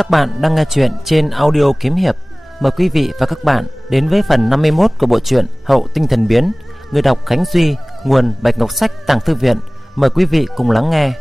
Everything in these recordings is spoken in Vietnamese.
Các bạn đang nghe chuyện trên audio kiếm hiệp. Mời quý vị và các bạn đến với phần 51 của bộ truyện Hậu Tinh Thần Biến. Người đọc Khánh Duy, nguồn Bạch Ngọc Sách Tàng Thư Viện. Mời quý vị cùng lắng nghe.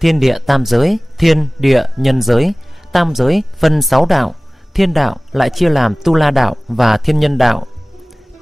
Thiên địa tam giới, thiên địa nhân giới, tam giới phân sáu đạo, thiên đạo lại chia làm tu la đạo và thiên nhân đạo.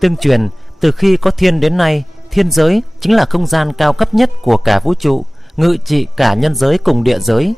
Tương truyền, từ khi có thiên đến nay, thiên giới chính là không gian cao cấp nhất của cả vũ trụ, ngự trị cả nhân giới cùng địa giới.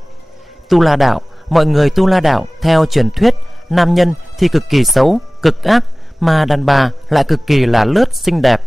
Tu La đạo, mọi người Tu La đạo theo truyền thuyết, nam nhân thì cực kỳ xấu, cực ác, mà đàn bà lại cực kỳ là lướt xinh đẹp.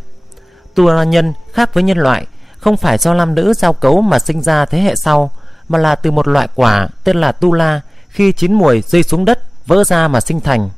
Tu La nhân khác với nhân loại, không phải do nam nữ giao cấu mà sinh ra thế hệ sau, mà là từ một loại quả tên là Tu La khi chín mùi rơi xuống đất vỡ ra mà sinh thành.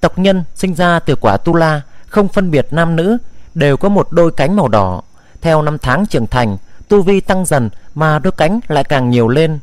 Tộc nhân sinh ra từ quả Tu La không phân biệt nam nữ đều có một đôi cánh màu đỏ. Theo năm tháng trưởng thành, tu vi tăng dần mà đôi cánh lại càng nhiều lên.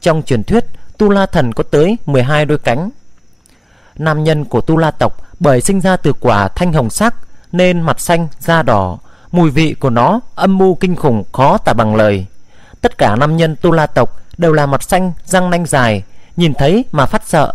Trong truyền thuyết, Tu La Thần có tới 12 đôi cánh. Nam nhân của Tu La tộc bởi sinh ra từ quả thanh hồng sắc nên mặt xanh, da đỏ, mùi vị của nó âm mưu kinh khủng khó tả bằng lời. Tất cả nam nhân Tu La tộc đều là mặt xanh, răng nanh dài, nhìn thấy mà phát sợ.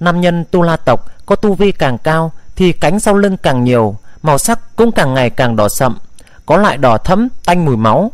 Nam nhân Tu La tộc có tu vi càng cao thì cánh sau lưng càng nhiều, màu sắc cũng càng ngày càng đỏ sậm, có loại đỏ thẫm tanh mùi máu.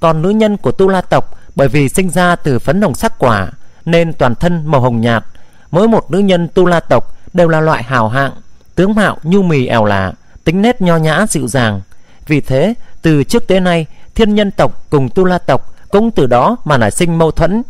Còn nữ nhân của Tu La tộc bởi vì sinh ra từ phấn hồng sắc quả nên toàn thân màu hồng nhạt. Mỗi một nữ nhân Tu La tộc đều là loại hào hạng, tướng mạo nhu mì ẻo lả, tính nét nho nhã dịu dàng. Vì thế, từ trước tới nay, thiên nhân tộc cùng Tu La tộc cũng từ đó mà nảy sinh mâu thuẫn.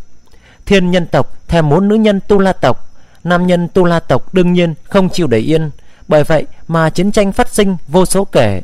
Thiên nhân tộc thèm muốn nữ nhân Tu La tộc, nam nhân Tu La tộc đương nhiên không chịu để yên, bởi vậy mà chiến tranh phát sinh vô số kể.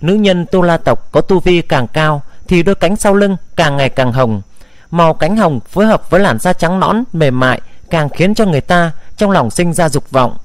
Nữ nhân Tu La tộc có tu vi càng cao thì đôi cánh sau lưng càng ngày càng hồng. Màu cánh hồng phối hợp với làn da trắng nõn, mềm mại càng khiến cho người ta trong lòng sinh ra dục vọng.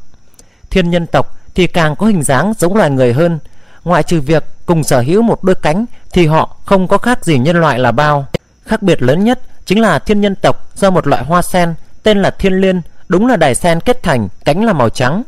Thiên nhân tộc thì càng có hình dáng giống loài người hơn. Ngoại trừ việc cùng sở hữu một đôi cánh thì họ không có khác gì nhân loại là bao. Khác biệt lớn nhất chính là thiên nhân tộc do một loại hoa sen tên là thiên liên, đúng là đài sen kết thành, cánh là màu trắng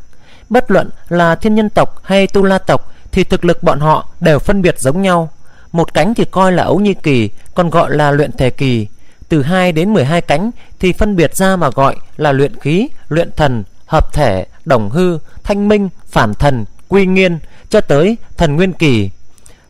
Bất luận là thiên nhân tộc hay tu la tộc thì thực lực bọn họ đều phân biệt giống nhau. Một cánh thì coi là ấu nhi kỳ, còn gọi là luyện thể kỳ. Từ 2 đến 12 cánh thì phân biệt ra mà gọi là luyện khí, luyện thần, hợp thể, đồng hư, thanh minh, phản thần, quy nghiên cho tới thần nguyên kỳ.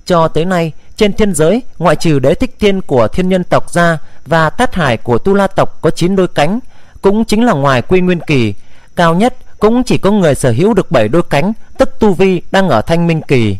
Cho tới nay, trên thiên giới, ngoại trừ đế thích thiên của thiên nhân tộc ra và tát hải của tu la tộc có 9 đôi cánh, cũng chính là ngoài quy nguyên kỳ, cao nhất cũng chỉ có người sở hữu được 7 đôi cánh, tức tu vi đang ở thanh minh kỳ.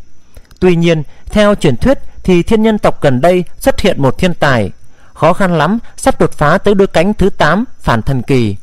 Tuy nhiên, theo truyền thuyết thì thiên nhân tộc gần đây xuất hiện một thiên tài, khó khăn lắm sắp đột phá tới đôi cánh thứ 8 phản thần kỳ.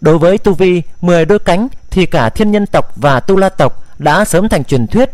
Đối với tu vi 10 đôi cánh thì cả thiên nhân tộc và tu la tộc đã sớm thành truyền thuyết.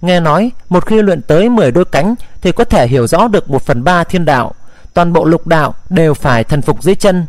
Nghe nói một khi luyện tới 10 đôi cánh thì có thể hiểu rõ được 1 phần 3 thiên đạo. Toàn bộ lục đạo đều phải thần phục dưới chân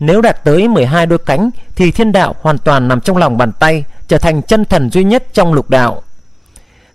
nếu đạt tới 12 đôi cánh thì thiên đạo hoàn toàn nằm trong lòng bàn tay, trở thành chân thần duy nhất trong lục đạo.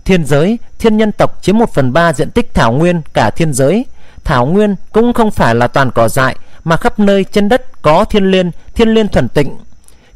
Thiên giới, thiên nhân tộc chiếm 1 phần 3 diện tích thảo nguyên cả thiên giới. Thảo nguyên cũng không phải là toàn cỏ dại mà khắp nơi trên đất có thiên liên, thiên liên thuần tịnh.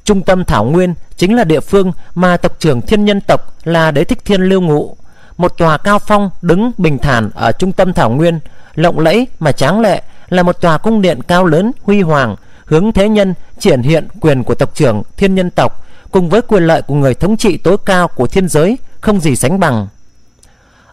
Trung tâm thảo nguyên chính là địa phương mà tộc trưởng thiên nhân tộc là đế thích thiên lưu ngụ. Một tòa cao phong đứng bình thản ở trung tâm thảo nguyên, lộng lẫy mà tráng lệ là một tòa cung điện cao lớn huy hoàng hướng thế nhân triển hiện quyền của tộc trưởng thiên nhân tộc cùng với quyền lợi của người thống trị tối cao của thiên giới không gì sánh bằng.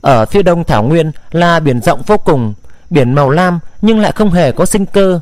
Ở phía đông Thảo Nguyên là biển rộng vô cùng, biển màu lam nhưng lại không hề có sinh cơ.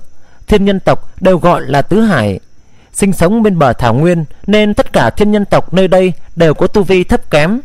Thiên nhân tộc đều gọi là tứ hải. Sinh sống bên bờ Thảo Nguyên nên tất cả thiên nhân tộc nơi đây đều có tu vi thấp kém.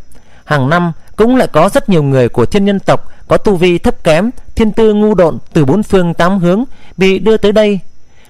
Hàng năm cũng lại có rất nhiều người của thiên nhân tộc có tu vi thấp kém, thiên tư ngu độn từ bốn phương tám hướng bị đưa tới đây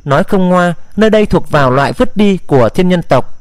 Nói không ngoa, nơi đây thuộc vào loại vứt đi của thiên nhân tộc.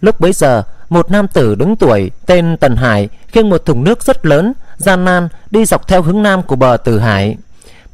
Lúc bấy giờ, một nam tử đứng tuổi tên Tần Hải khiêng một thùng nước rất lớn, gian nan đi dọc theo hướng nam của bờ Tử Hải.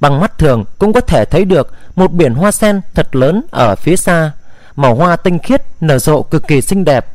Bằng mắt thường cũng có thể thấy được một biển hoa sen thật lớn ở phía xa, màu hoa tinh khiết nở rộ cực kỳ xinh đẹp.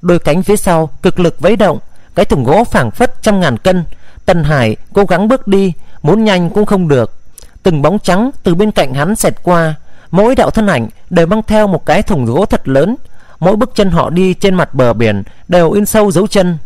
Đôi cánh phía sau cực lực vẫy động, cái thùng gỗ phảng phất trăm ngàn cân. Tần Hải cố gắng bước đi, muốn nhanh cũng không được. Từng bóng trắng từ bên cạnh hắn xẹt qua, Mỗi đạo thân ảnh đều mang theo một cái thùng gỗ thật lớn. Mỗi bước chân họ đi trên mặt bờ biển Đều in sâu dấu chân.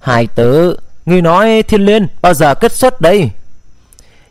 Hải tử Ngươi nói thiên liên bao giờ kết xuất đây?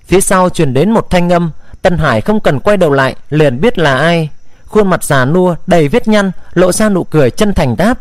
Phía sau truyền đến một thanh âm. Tân Hải không cần quay đầu lại, Liền biết là ai. Khuôn mặt già nua, đầy vết nhăn, Lộ ra nụ cười chân thành đáp.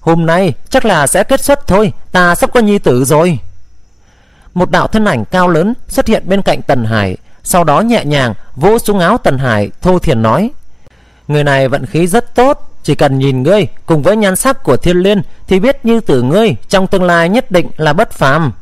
Hôm nay chắc là sẽ kết xuất thôi, Ta sắp có nhi tử rồi. Một đạo thân ảnh cao lớn xuất hiện bên cạnh Tần Hải. Sau đó nhẹ nhàng vỗ xuống áo Tần Hải, Thô thiền nói, Người này vận khí rất tốt, Chỉ cần nhìn ngươi cùng với nhan sắc của thiên liên Thì biết như tử ngươi Trong tương lai nhất định là bất phàm.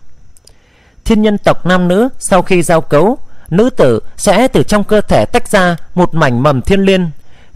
Thiên nhân tộc nam nữ sau khi giao cấu, Nữ tử sẽ từ trong cơ thể tách ra Một mảnh mầm thiên liên.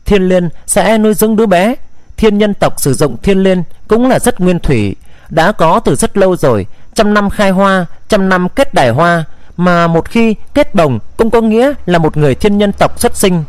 Thiên liên sẽ nuôi dưỡng đứa bé. Thiên nhân tộc sử dụng thiên liên Cũng là rất nguyên thủy, Đã có từ rất lâu rồi, Trăm năm khai hoa, Trăm năm kết đài hoa mà một khi kết bồng Cũng có nghĩa là một người thiên nhân tộc xuất sinh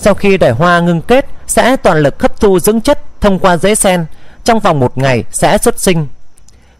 sau khi đẻ hoa ngưng kết sẽ toàn lực hấp thu dưỡng chất thông qua rễ sen, trong vòng một ngày sẽ xuất sinh.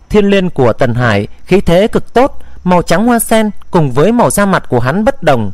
Thiên liên của Tần Hải khí thế cực tốt, màu trắng hoa sen cùng với màu da mặt của hắn bất đồng,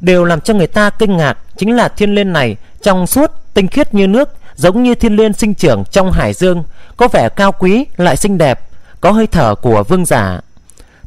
đều làm cho người ta kinh ngạc chính là thiên liên này trong suốt, tinh khiết như nước, giống như thiên liên sinh trưởng trong hải dương, có vẻ cao quý lại xinh đẹp, có hơi thở của vương giả.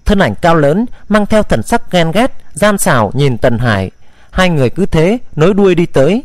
Thân ảnh cao lớn mang theo thần sắc ghen ghét, gian xảo nhìn Tần Hải, Hai người cứ thế nối đuôi đi tới.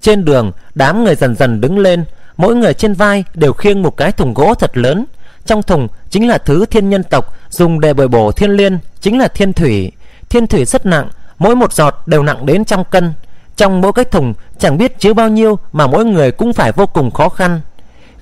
Trên đường đám người dần dần đứng lên. Mỗi người trên vai đều khiêng một cái thùng gỗ thật lớn. Trong thùng chính là thứ thiên nhân tộc Dùng để bồi bổ thiên liên Chính là thiên thủy. Thiên thủy rất nặng Mỗi một giọt đều nặng đến trăm cân. Trong mỗi cái thùng chẳng biết chứa bao nhiêu Mà mỗi người cũng phải vô cùng khó khăn.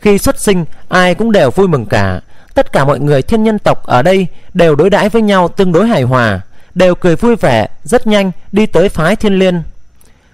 Khi xuất sinh ai cũng đều vui mừng cả. Tất cả mọi người thiên nhân tộc ở đây Đều đối đãi với nhau tương đối hài hòa, đều cười vui vẻ, rất nhanh đi tới phái thiên liên.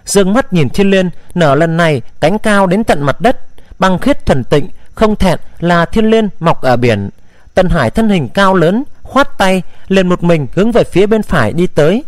Dương mắt nhìn thiên liên, nở lần này cánh cao đến tận mặt đất, băng khiết thuần tịnh, không thẹn là thiên liên mọc ở biển. Tân hải thân hình cao lớn, khoát tay, liền một mình hướng về phía bên phải đi tới.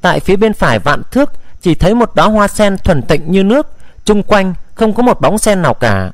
Tại phía bên phải vạn thước, chỉ thấy một đóa hoa sen thuần tịnh như nước, chung quanh không có một bóng sen nào cả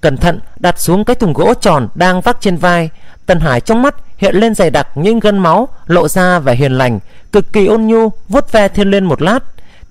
cẩn thận đặt xuống cái thùng gỗ tròn đang vác trên vai Tần Hải trong mắt hiện lên dày đặc những gân máu lộ ra vẻ hiền lành, cực kỳ ôn nhu vuốt ve thiên lên một lát,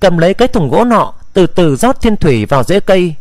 cầm lấy cái thùng gỗ nọ từ từ rót thiên thủy vào rễ cây.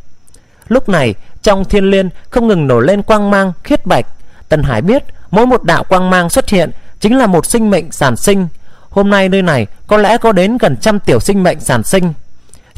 Lúc này trong thiên liên không ngừng nổi lên quang mang khiết bạch. Tần Hải biết mỗi một đạo quang mang xuất hiện chính là một sinh mệnh sản sinh. Hôm nay nơi này có lẽ có đến gần trăm tiểu sinh mệnh sản sinh.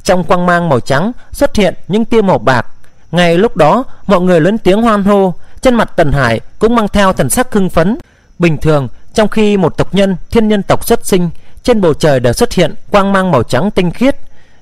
Trong quang mang màu trắng xuất hiện những tia màu bạc. Ngay lúc đó mọi người lớn tiếng hoan hô trên mặt Tần Hải cũng mang theo thần sắc hưng phấn. Bình thường, trong khi một tộc nhân thiên nhân tộc xuất sinh, trên bầu trời đều xuất hiện quang mang màu trắng tinh khiết.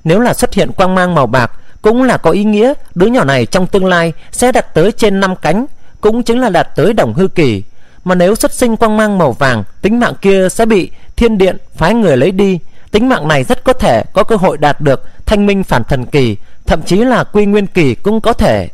Nếu là xuất hiện quang mang màu bạc, cũng là có ý nghĩa đứa nhỏ này trong tương lai sẽ đạt tới trên năm cánh, cũng chính là đạt tới đồng hư kỳ. Mà nếu xuất sinh quang mang màu vàng, tính mạng kia sẽ bị thiên điện phái người lấy đi. Tính mạng này rất có thể có cơ hội đạt được thanh minh phản thần kỳ, thậm chí là quy nguyên kỳ cũng có thể.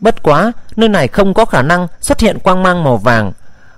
Bất quá, nơi này không có khả năng xuất hiện quang mang màu vàng.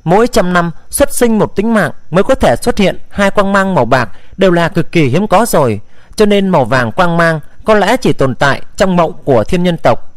Mỗi trăm năm xuất sinh một tính mạng mới có thể xuất hiện hai quang mang màu bạc đều là cực kỳ hiếm có rồi. Cho nên màu vàng quang mang có lẽ chỉ tồn tại trong mộng của thiên nhân tộc.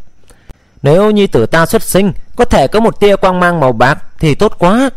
Nếu nhi tử ta xuất sinh có thể có một tia quang mang màu bạc thì tốt quá.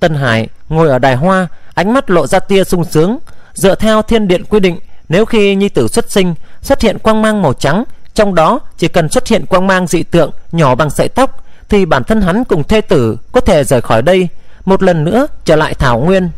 Tân Hải ngồi ở đài hoa, ánh mắt lộ ra tia sung sướng. Dựa theo thiên điện quy định, nếu khi nhi tử xuất sinh xuất hiện quang mang màu trắng trong đó chỉ cần xuất hiện quang mang dị tượng nhỏ bằng sợi tóc thì bản thân hắn cùng thê tử có thể rời khỏi đây, một lần nữa trở lại Thảo Nguyên.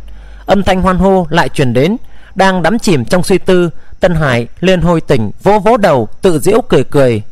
Âm thanh hoan hô lại truyền đến, đang đắm chìm trong suy tư, Tân Hải lên hồi tỉnh, vỗ vỗ đầu, tự giễu cười cười.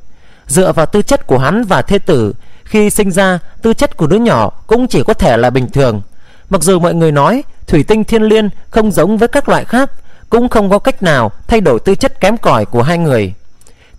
Dựa vào tư chất của hắn và thê tử, khi sinh ra, tư chất của đứa nhỏ cũng chỉ có thể là bình thường. Mặc dù mọi người nói thủy tinh thiên liên không giống với các loại khác, cũng không có cách nào thay đổi tư chất kém cỏi của hai người.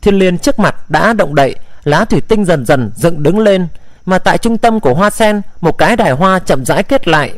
Thiên Liên trước mặt đã động đậy, lá thủy tinh dần dần dựng đứng lên, mà tại trung tâm của hoa sen, một cái đài hoa chậm rãi kết lại.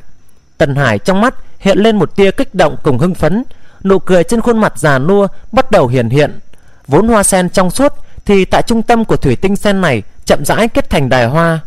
Tần Hải trong mắt hiện lên một tia kích động cùng hưng phấn, nụ cười trên khuôn mặt già nua bắt đầu hiện hiện. Vốn hoa sen trong suốt thì tại trung tâm của thủy tinh sen này chậm rãi kết thành đài hoa.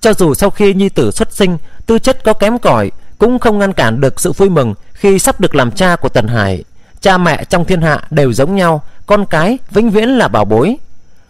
Cho dù sau khi nhi tử xuất sinh, tư chất có kém cỏi cũng không ngăn cản được sự vui mừng khi sắp được làm cha của Tần Hải. Cha mẹ trong thiên hạ đều giống nhau, con cái vĩnh viễn là bảo bối.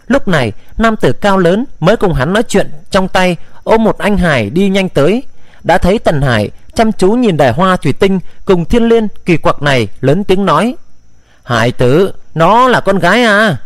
Lúc này, nam tử cao lớn mới cùng hắn nói chuyện trong tay, ôm một anh hải đi nhanh tới. Đã thấy Tần Hải chăm chú nhìn đài hoa thủy tinh cùng thiên liên kỳ quặc này lớn tiếng nói. Hải tử, nó là con gái à?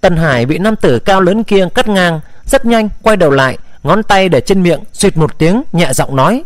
Tần Hải bị nam tử cao lớn kia cắt ngang, rất nhanh quay đầu lại, ngón tay để trên miệng, suyệt một tiếng nhẹ giọng nói.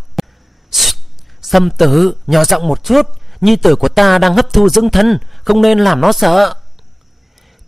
Sâm tử nhỏ giọng một chút. Nhi tử của ta đang hấp thu dưỡng thân Không nên làm nó sợ.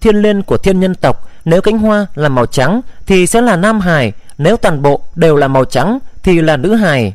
Thiên liên của thiên nhân tộc Nếu cánh hoa là màu trắng Thì sẽ là nam hài. Nếu toàn bộ đều là màu trắng Thì là nữ hài.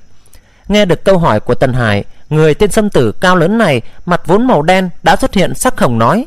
Nghe được câu hỏi của Tần Hải Người tên Sâm tử cao lớn này Mặt vốn màu đen đã xuất hiện sắc hồng nói.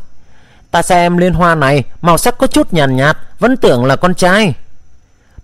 Ta xem liên hoa này Màu sắc có chút nhàn nhạt, nhạt Vẫn tưởng là con trai.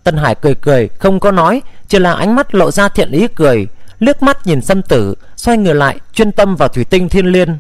Tân Hải cười cười không có nói Chỉ là ánh mắt lộ ra thiện ý cười. Liếc mắt nhìn Sâm Tử, Xoay người lại, chuyên tâm vào thủy tinh thiên liên.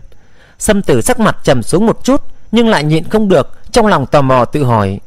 Sâm Tử sắc mặt trầm xuống một chút, Nhưng lại nhịn không được, Trong lòng tò mò tự hỏi.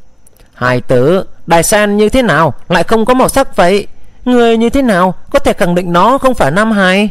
Hai tử, Đài sen như thế nào? Lại không có màu sắc vậy. Người như thế nào? Có thể khẳng định nó không phải Nam hài.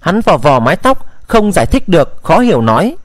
Hắn vò vò mái tóc, Không giải thích được, khó hiểu nói.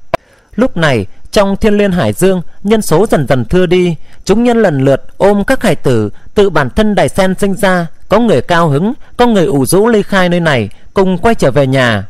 Lúc này trong thiên liên hải dương, Nhân số dần dần thưa đi, Chúng nhân lần lượt ôm các hải tử, Tự bản thân đài sen sinh ra, Có người cao hứng, Có người ủ rũ ly khai nơi này, Cùng quay trở về nhà.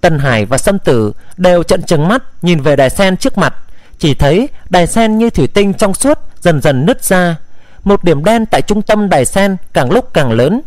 Tần Hải và Sâm Tử đều trận trừng mắt Nhìn về đài sen trước mặt. Chỉ thấy đài sen như thủy tinh trong suốt, Dần dần nứt ra. Một điểm đen tại trung tâm đài sen càng lúc càng lớn.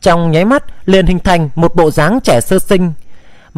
Trong nháy mắt, liền hình thành một bộ dáng trẻ sơ sinh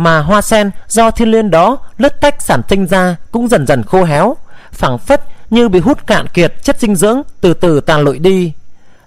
mà hoa sen do thiên liên đó lất tách sản tinh ra cũng dần dần khô héo phảng phất như bị hút cạn kiệt chất dinh dưỡng từ từ tàn lụi đi.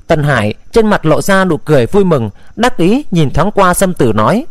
Tần hải trên mặt lộ ra nụ cười vui mừng, đắc ý nhìn thoáng qua sâm tử nói,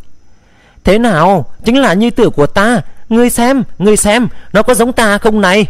thế nào? Chính là nhi tử của ta. Ngươi xem ngươi xem, nó có giống ta không này?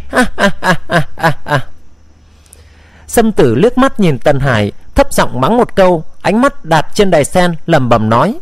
Sâm tử liếc mắt nhìn tần hải, thấp giọng mắng một câu, ánh mắt đặt trên đài sen lẩm bẩm nói,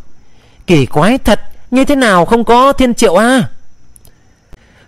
kỳ quái thật như thế nào không có thiên triệu à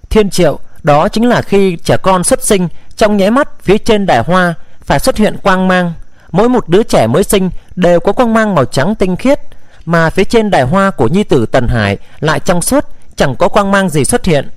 Thiên triệu, Đó chính là khi trẻ con xuất sinh, Trong nháy mắt phía trên đài hoa Phải xuất hiện quang mang. Mỗi một đứa trẻ mới sinh Đều có quang mang màu trắng tinh khiết, Mà phía trên đài hoa của nhi tử Tần Hải Lại trong suốt, Chẳng có quang mang gì xuất hiện.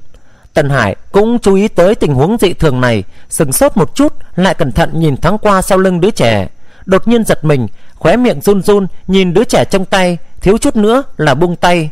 Tần Hải cũng chú ý tới tình huống dị thường này, Sừng sốt một chút, Lại cẩn thận nhìn thoáng qua sau lưng đứa trẻ. Đột nhiên giật mình, Khóe miệng run run, Nhìn đứa trẻ trong tay, Thiếu chút nữa là buông tay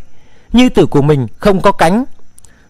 như tử của mình không có cánh.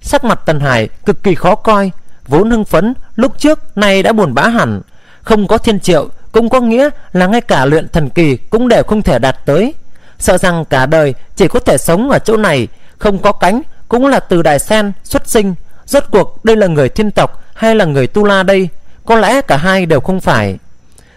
Sắc mặt Tần Hải cực kỳ khó coi, Vốn hưng phấn, lúc trước nay đã buồn bã hẳn. Không có thiên triệu, Cũng có nghĩa là ngay cả luyện thần kỳ Cũng đều không thể đạt tới. Sợ rằng cả đời chỉ có thể sống ở chỗ này, Không có cánh Cũng là từ đài sen xuất sinh. Rốt cuộc đây là người thiên tộc Hay là người tu la đây? Có lẽ cả hai đều không phải.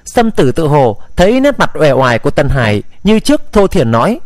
Sâm tử tự hồ thấy nét mặt uể oải của Tần Hải Như trước thô thiển nói.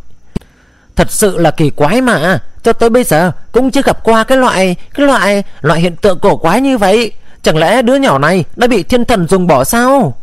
Thật sự là kỳ quái mà. Cho tới bây giờ, cũng chưa gặp qua cái loại Cái loại loại hiện tượng cổ quái như vậy. Chẳng lẽ đứa nhỏ này đã bị thiên thần dùng bỏ sao?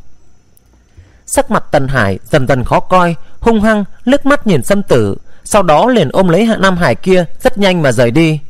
Sắc mặt Tần Hải dần dần khó coi, Hung hăng nước mắt nhìn Sâm Tử, Sau đó liền ôm lấy hạ Nam Hải kia Rất nhanh mà rời đi.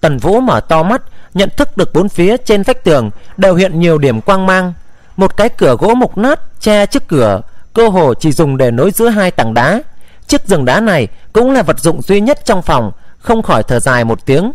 Tần Vũ mở to mắt, Nhận thức được bốn phía trên vách tường Đều hiện nhiều điểm quang mang. Một cái cửa gỗ mục nát che trước cửa, Cơ hồ chỉ dùng để nối giữa hai tảng đá. Chiếc giường đá này cũng là vật dụng duy nhất trong phòng. Không khỏi thở dài một tiếng.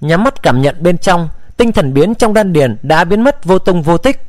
Nhắm mắt cảm nhận bên trong, Tinh thần biến trong đan điền đã biến mất vô tung vô tích.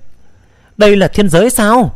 Đây là thiên giới sao?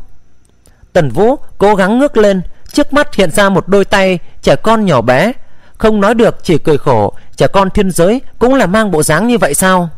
Tần Vũ cố gắng ngước lên, Trước mắt hiện ra một đôi tay Trẻ con nhỏ bé. Không nói được, chỉ cười khổ, Trẻ con thiên giới cũng là mang bộ dáng như vậy sao?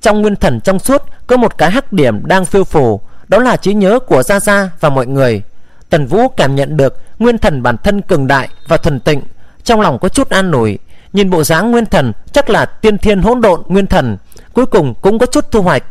Trong nguyên thần trong suốt Có một cái hắc điểm đang phiêu phù, Đó là trí nhớ của Gia Gia và mọi người. Tần Vũ cảm nhận được nguyên thần bản thân cường đại và thần tịnh, trong lòng có chút an nổi Nhìn bộ dáng nguyên thần chắc là tiên thiên hỗn độn nguyên thần, cuối cùng cũng có chút thu hoạch.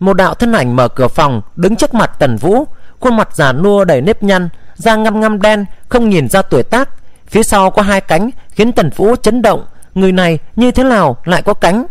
Một đạo thân ảnh mở cửa phòng, đứng trước mặt Tần Vũ, khuôn mặt già nua đầy nếp nhăn, da ngăm ngăm đen, không nhìn ra tuổi tác. Phía sau có hai cánh khiến Tần Vũ chấn động, người này như thế nào lại có cánh?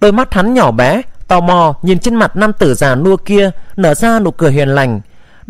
Đôi mắt hắn nhỏ bé, tò mò nhìn trên mặt nam tử già nua kia nở ra nụ cười hiền lành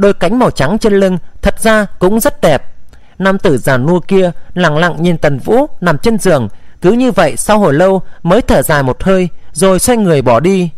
Đôi cánh màu trắng trên lưng thật ra cũng rất đẹp. Nam tử già nua kia lặng lặng nhìn Tần Vũ nằm trên giường, Cứ như vậy sau hồi lâu mới thở dài một hơi, Rồi xoay người bỏ đi.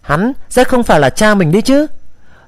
Hắn sẽ không phải là cha mình đi chứ?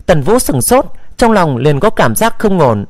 Tần Vũ sửng sốt, Trong lòng liền có cảm giác không ổn.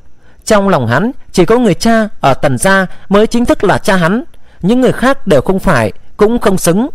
Trong lòng hắn chỉ có người cha ở Tần Gia Mới chính thức là cha hắn, Những người khác đều không phải, Cũng không xứng.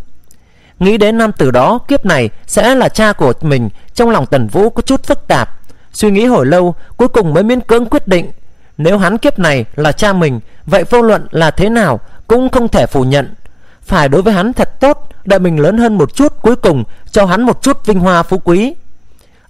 Nghĩ đến nam tử đó, kiếp này sẽ là cha của mình, Trong lòng Tần Vũ có chút phức tạp. Suy nghĩ hồi lâu, Cuối cùng mới miễn cưỡng quyết định, Nếu hắn kiếp này là cha mình, Vậy vô luận là thế nào Cũng không thể phủ nhận. Phải đối với hắn thật tốt, Đợi mình lớn hơn một chút, Cuối cùng cho hắn một chút vinh hoa phú quý.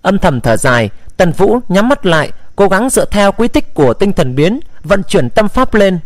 Âm thầm thở dài, Tần Vũ nhắm mắt lại, Cố gắng dựa theo quy tích của tinh thần biến, Vận chuyển tâm pháp lên.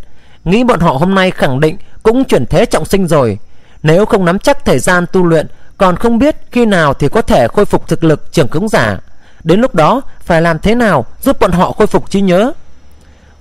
Nghĩ bọn họ hôm nay khẳng định Cũng chuyển thế trọng sinh rồi. Nếu không nắm chắc thời gian tu luyện, Còn không biết khi nào thì có thể khôi phục thực lực trưởng cứng giả. Đến lúc đó, phải làm thế nào Giúp bọn họ khôi phục trí nhớ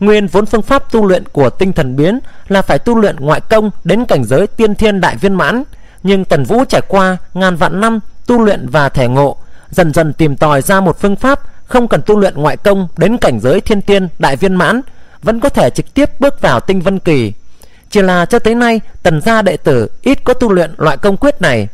Nguyên vốn phương pháp tu luyện của tinh thần biến Là phải tu luyện ngoại công Đến cảnh giới tiên thiên đại viên mãn Nhưng Tần Vũ trải qua ngàn vạn năm Tu luyện và thể ngộ, Dần dần tìm tòi ra một phương pháp Không cần tu luyện ngoại công Đến cảnh giới thiên tiên đại viên mãn, vẫn có thể trực tiếp bước vào tinh vân kỳ. Chỉ là cho tới nay, tần gia đệ tử ít có tu luyện loại công quyết này.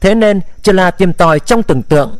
Thế nên chỉ là tìm tòi trong tưởng tượng.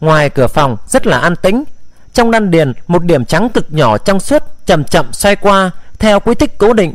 Ngoài cửa phòng rất là an tĩnh. Trong đan điền một điểm trắng cực nhỏ trong suốt chậm chậm xoay qua theo quy tích cố định.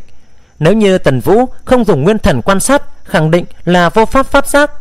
Nếu như tần vũ không dùng nguyên thần quan sát khẳng định là vô pháp phát giác.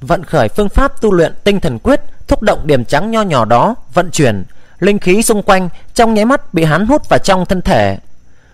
Vận khởi phương pháp tu luyện tinh thần quyết thúc động điểm trắng nho nhỏ đó vận chuyển linh khí xung quanh trong nháy mắt bị hắn hút vào trong thân thể.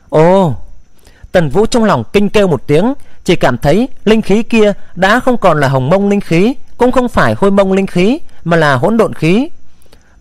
Ồ! Tần Vũ trong lòng kinh kêu một tiếng, chỉ cảm thấy linh khí kia đã không còn là hồng mông linh khí, cũng không phải hôi mông linh khí, mà là hỗn độn khí.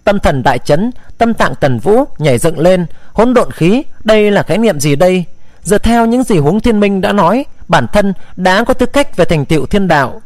Tâm thần đại chấn, tâm tạng Tần Vũ nhảy dựng lên, hỗn độn khí, đây là khái niệm gì đây? Dựa theo những gì Huống Thiên Minh đã nói, bản thân đã có tư cách về thành tựu thiên đạo.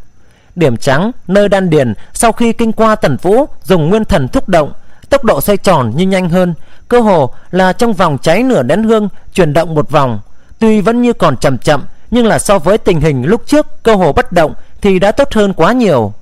Điểm trắng nơi đan điền sau khi kinh qua Tần Vũ dùng nguyên thần thúc động, tốc độ xoay tròn như nhanh hơn, cơ hồ là trong vòng cháy nửa nén hương chuyển động một vòng. Tuy vẫn như còn chậm chậm, nhưng là so với tình hình lúc trước cơ hồ bất động thì đã tốt hơn quá nhiều.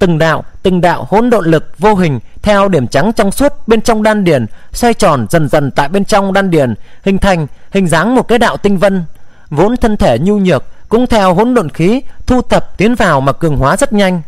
Từng đạo, từng đạo hỗn độn lực vô hình theo điểm trắng trong suốt bên trong đan điền xoay tròn dần dần tại bên trong đan điền, hình thành hình dáng một cái đạo tinh vân. Vốn thân thể nhu nhược cũng theo hỗn độn khí thu thập tiến vào mà cường hóa rất nhanh.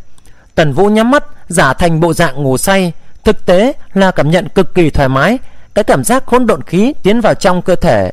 Tần Vũ nhắm mắt giả thành bộ dạng ngủ say, Thực tế là cảm nhận cực kỳ thoải mái Cái cảm giác hỗn độn khí tiến vào trong cơ thể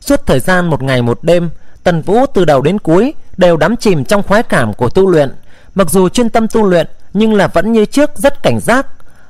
Suốt thời gian một ngày một đêm Tần Vũ từ đầu đến cuối Đều đắm chìm trong khoái cảm của tu luyện Mặc dù chuyên tâm tu luyện nhưng là vẫn như trước, rất cảnh giác.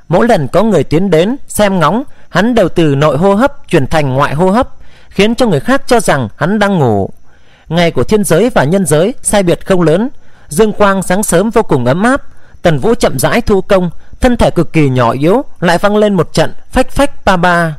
Mỗi lần có người tiến đến, xem ngóng, Hắn đều từ nội hô hấp chuyển thành ngoại hô hấp, Khiến cho người khác cho rằng hắn đang ngủ. Ngày của thiên giới và nhân giới, sai biệt không lớn. Dương quang sáng sớm vô cùng ấm áp. Tần Vũ chậm rãi thu công, thân thể cực kỳ nhỏ yếu, lại văng lên một trận phách phách ba ba.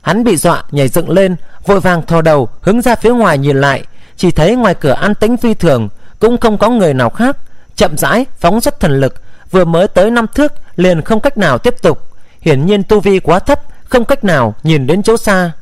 Hắn bị dọa, nhảy dựng lên, vội vàng thò đầu, hướng ra phía ngoài nhìn lại. Chỉ thấy ngoài cửa an tĩnh phi thường, cũng không có người nào khác chậm rãi, phóng xuất thần lực. Vừa mới tới năm thước, liền không cách nào tiếp tục. Hiển nhiên tu vi quá thấp, không cách nào nhìn đến chỗ xa.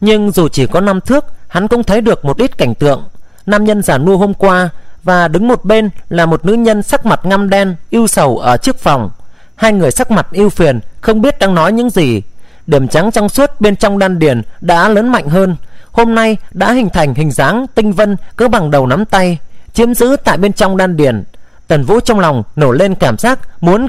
Nhưng dù chỉ có năm thước, hắn cũng thấy được một ít cảnh tượng. Nam nhân giả nua hôm qua và đứng một bên là một nữ nhân sắc mặt ngăm đen, ưu sầu ở trước phòng. Hai người sắc mặt yêu phiền, Không biết đang nói những gì. Điểm trắng trong suốt bên trong đan điền Đã lớn mạnh hơn. Hôm nay đã hình thành hình dáng tinh vân cỡ bằng đầu nắm tay, Chiếm giữ tại bên trong đan điền. Tần Vũ trong lòng nổ lên cảm giác Muốn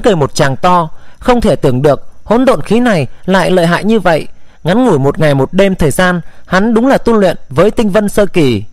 cười một tràng to Không thể tưởng được hỗn độn khí này lại lợi hại như vậy Ngắn ngủi một ngày một đêm thời gian Hắn đúng là tu luyện với tinh vân sơ kỳ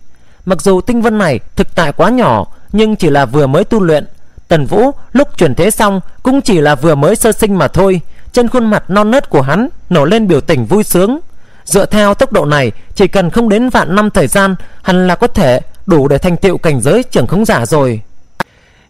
Mặc dù tinh vân này thực tại quá nhỏ Nhưng chỉ là vừa mới tu luyện Tần Vũ lúc chuyển thế xong cũng chỉ là vừa mới sơ sinh mà thôi. Trên khuôn mặt non nớt của hắn nổ lên biểu tình vui sướng. Dựa theo tốc độ này, chỉ cần không đến vạn năm thời gian, hắn là có thể đủ để thành tựu cảnh giới trưởng khống giả rồi.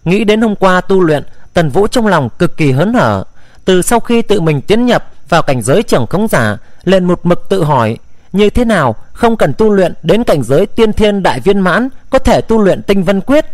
Nghĩ đến hôm qua tu luyện, Tần Vũ trong lòng cực kỳ hớn hở. Từ sau khi tự mình tiến nhập vào cảnh giới trưởng khống giả, lên một mực tự hỏi như thế nào không cần tu luyện đến cảnh giới tiên thiên đại viên mãn có thể tu luyện tinh vân quyết?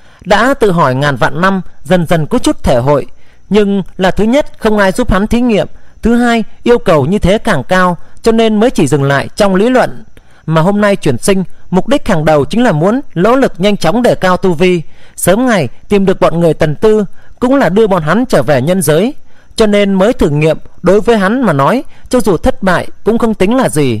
Đã tự hỏi ngàn vạn năm dần dần có chút thể hội. Nhưng là thứ nhất không ai giúp hắn thí nghiệm. Thứ hai yêu cầu như thế càng cao cho nên mới chỉ dừng lại trong lý luận mà hôm nay chuyển sinh mục đích hàng đầu chính là muốn nỗ lực nhanh chóng để cao tu vi. Sớm ngày tìm được bọn người tần tư cũng là đưa bọn hắn trở về nhân giới. Cho nên mới thử nghiệm đối với hắn mà nói cho dù thất bại cũng không tính là gì.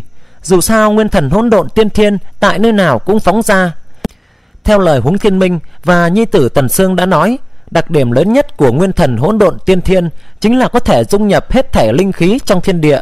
Dù sao nguyên thần hỗn độn tiên thiên tại nơi nào cũng phóng ra. Theo lời Huống Thiên Minh và nhi tử Tần Sương đã nói, đặc điểm lớn nhất của nguyên thần hỗn độn tiên thiên chính là có thể dung nhập hết thể linh khí trong thiên địa.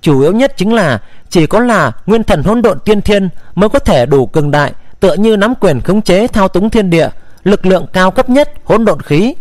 Chủ yếu nhất chính là chỉ có là nguyên thần hỗn độn tiên thiên mới có thể đủ cường đại, tựa như nắm quyền khống chế thao túng thiên địa, lực lượng cao cấp nhất hỗn độn khí.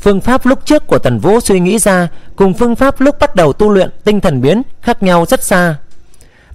Phương pháp lúc trước của Tần Vũ suy nghĩ ra cùng phương pháp lúc bắt đầu tu luyện tinh thần biến khác nhau rất xa.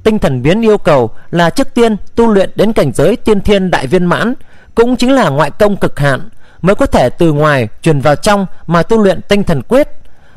Tinh thần biến yêu cầu là trước tiên tu luyện đến cảnh giới tiên thiên đại viên mãn, cũng chính là ngoại công cực hạn, mới có thể từ ngoài truyền vào trong mà tu luyện tinh thần quyết.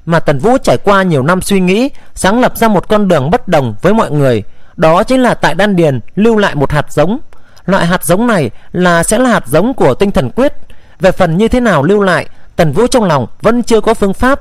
Mà Tần Vũ trải qua nhiều năm suy nghĩ, sáng lập ra một con đường bất đồng với mọi người. Đó chính là tại đan điền lưu lại một hạt giống. Loại hạt giống này là sẽ là hạt giống của tinh thần quyết. Về phần như thế nào lưu lại Tần Vũ trong lòng vẫn chưa có phương pháp.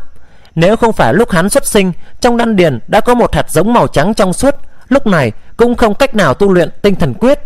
Nếu không phải lúc hắn xuất sinh Trong đan điền đã có một hạt giống màu trắng trong suốt Lúc này cũng không cách nào tu luyện tinh thần quyết.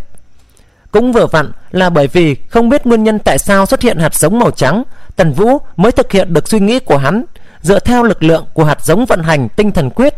Cũng vừa vặn là bởi vì không biết nguyên nhân tại sao xuất hiện hạt giống màu trắng Tần Vũ mới thực hiện được suy nghĩ của hắn. Dựa theo lực lượng của hạt giống vận hành tinh thần quyết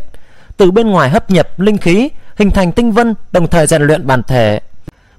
Từ bên ngoài hấp nhập linh khí Hình thành tinh vân đồng thời rèn luyện bản thể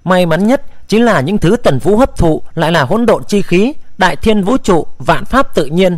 May mắn nhất chính là những thứ Tần Vũ hấp thụ lại là hỗn độn chi khí đại thiên vũ trụ, vạn pháp tự nhiên.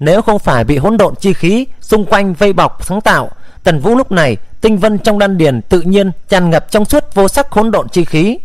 Nếu không phải bị hỗn độn chi khí xung quanh vây bọc sáng tạo, Tần Vũ lúc này tinh vân trong đan điền tự nhiên tràn ngập trong suốt vô sắc hỗn độn chi khí,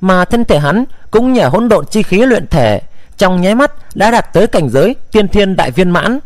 mà thân thể hắn cũng nhờ hỗn độn chi khí luyện thể, trong nháy mắt đã đạt tới cảnh giới tiên thiên đại viên mãn.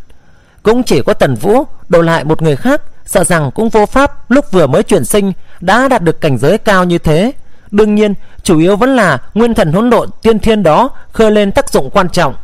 Cũng chỉ có Tần Vũ đổi lại một người khác, sợ rằng cũng vô pháp lúc vừa mới chuyển sinh đã đạt được cảnh giới cao như thế. Đương nhiên, chủ yếu vẫn là nguyên thần hỗn độn tiên thiên đó khơi lên tác dụng quan trọng.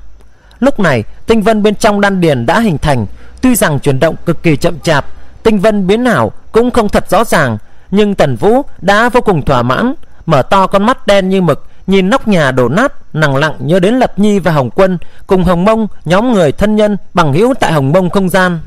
Lúc này, tinh vân bên trong đan điền đã hình thành, tuy rằng chuyển động cực kỳ chậm chạp, tinh vân biến nào cũng không thật rõ ràng, nhưng Tần Vũ đã vô cùng thỏa mãn, mở to con mắt đen như mực, nhìn nóc nhà đổ nát, nặng lặng nhớ đến Lập Nhi và Hồng Quân cùng Hồng Mông, nhóm người thân nhân bằng hữu tại Hồng Mông không gian.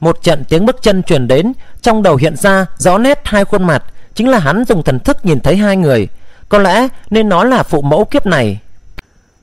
Một trận tiếng bước chân truyền đến, trong đầu hiện ra rõ nét hai khuôn mặt, chính là hắn dùng thần thức nhìn thấy hai người. Có lẽ nên nói là phụ mẫu kiếp này.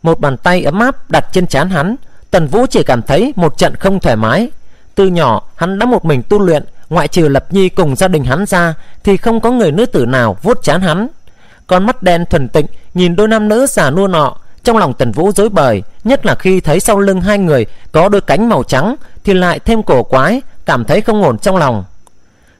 Một bàn tay ấm áp đặt trên trán hắn, Tần Vũ chỉ cảm thấy một trận không thoải mái. Từ nhỏ hắn đã một mình tu luyện, ngoại trừ Lập Nhi cùng gia đình hắn ra thì không có người nữ tử nào vuốt chán hắn. Con mắt đen thuần tịnh nhìn đôi nam nữ già nua nọ, trong lòng Tần Vũ rối bời, nhất là khi thấy sau lưng hai người có đôi cánh màu trắng thì lại thêm cổ quái, cảm thấy không ổn trong lòng.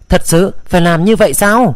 Thật sự phải làm như vậy sao?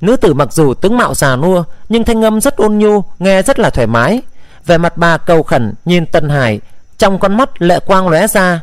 Nữ tử mặc dù tướng mạo già nua nhưng thanh âm rất ôn nhu, nghe rất là thoải mái. Về mặt bà cầu khẩn nhìn Tân Hải, trong con mắt lệ quang lóe ra.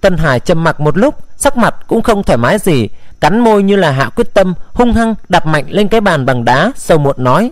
Tân Hải trầm mặc một lúc, sắc mặt cũng không thoải mái gì, cắn môi như là hạ quyết tâm, hung hăng đạp mạnh lên cái bàn bằng đá, sầu muộn nói: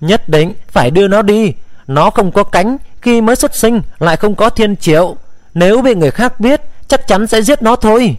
"Nhất định phải đưa nó đi, nó không có cánh, khi mới xuất sinh lại không có thiên triệu, nếu bị người khác biết, chắc chắn sẽ giết nó thôi."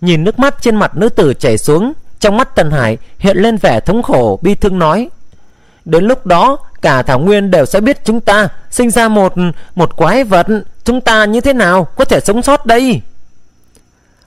Nhìn nước mắt trên mặt nữ tử chảy xuống, trong mắt Tần Hải hiện lên vẻ thống khổ bi thương nói. Đến lúc đó cả Thảo Nguyên đều sẽ biết chúng ta sinh ra một một quái vật. Chúng ta như thế nào có thể sống sót đây?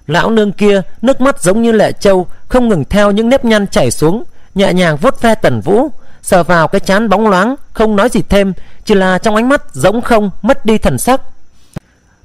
Lão nương kia nước mắt giống như lệ châu Không ngừng theo những nếp nhăn chảy xuống Nhẹ nhàng vuốt ve Tần Vũ Sờ vào cái chán bóng loáng Không nói gì thêm Chỉ là trong ánh mắt giống không mất đi thần sắc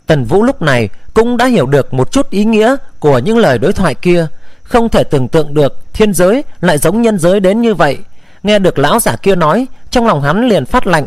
Tần Vũ lúc này cũng đã hiểu được một chút ý nghĩa của những lời đối thoại kia không thể tưởng tượng được thiên giới lại giống nhân giới đến như vậy. Nghe được lão giả kia nói, trong lòng hắn liền phát lạnh.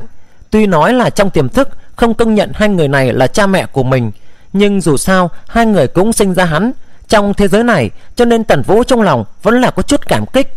Tuy nói là trong tiềm thức không công nhận hai người này là cha mẹ của mình, nhưng dù sao hai người cũng sinh ra hắn trong thế giới này, cho nên Tần Vũ trong lòng vẫn là có chút cảm kích.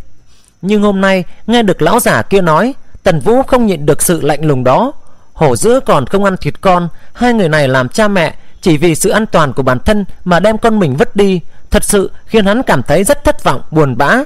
Nhưng hôm nay nghe được lão giả kia nói, Tần Vũ không nhịn được sự lạnh lùng đó. Hổ dữ còn không ăn thịt con, hai người này làm cha mẹ chỉ vì sự an toàn của bản thân mà đem con mình vứt đi, thật sự khiến hắn cảm thấy rất thất vọng, buồn bã.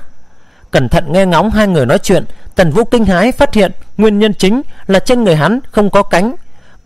Cẩn thận nghe ngóng hai người nói chuyện, Tần Vũ kinh hãi phát hiện nguyên nhân chính là trên người hắn không có cánh.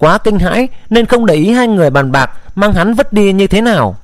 Quá kinh hãi nên không để ý hai người bàn bạc mang hắn vứt đi như thế nào.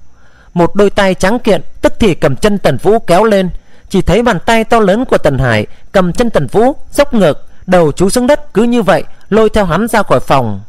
Một đôi tay trắng kiện tức thì cầm chân Tần Vũ kéo lên, chỉ thấy bàn tay to lớn của Tần Hải cầm chân Tần Vũ dốc ngược, đầu chú xuống đất cứ như vậy lôi theo hắn ra khỏi phòng.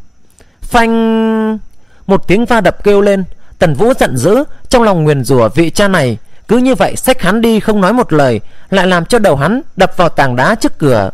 Phanh! Một tiếng va đập kêu lên, Tần Vũ giận dữ Trong lòng nguyền rủa vị cha này Cứ như vậy xách hắn đi không nói một lời Lại làm cho đầu hắn đập vào tảng đá trước cửa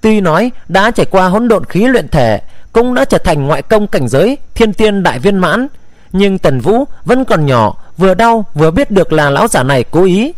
Tuy nói đã trải qua hỗn độn khí luyện thể cũng đã trở thành ngoại công cảnh giới, Thiên tiên đại viên mãn. Nhưng Tần Vũ vẫn còn nhỏ, Vừa đau vừa biết được là lão giả này cố ý.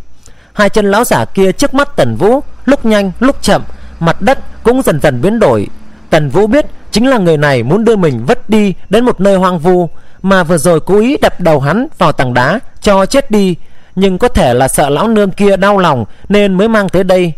Hai chân lão giả kia trước mắt Tần Vũ Lúc nhanh, lúc chậm, Mặt đất cũng dần dần biến đổi. Tần Vũ biết chính là người này muốn đưa mình vất đi đến một nơi hoang vu, mà vừa rồi cố ý đập đầu hắn vào tảng đá cho chết đi. Nhưng có thể là sợ lão nương kia đau lòng nên mới mang tới đây.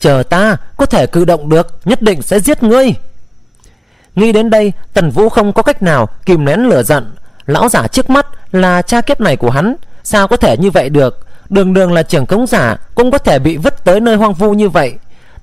Chờ ta, có thể cử động được, nhất định sẽ giết ngươi nghĩ đến đây, tần vũ không có cách nào kìm nén lửa giận. Lão giả trước mắt là cha kiếp này của hắn. Sao có thể như vậy được? Đường đường là trưởng cống giả, cũng có thể bị vứt tới nơi hoang vu như vậy.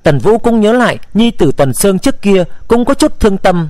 Tần vũ cũng nhớ lại, nhi tử tần sương trước kia cũng có chút thương tâm.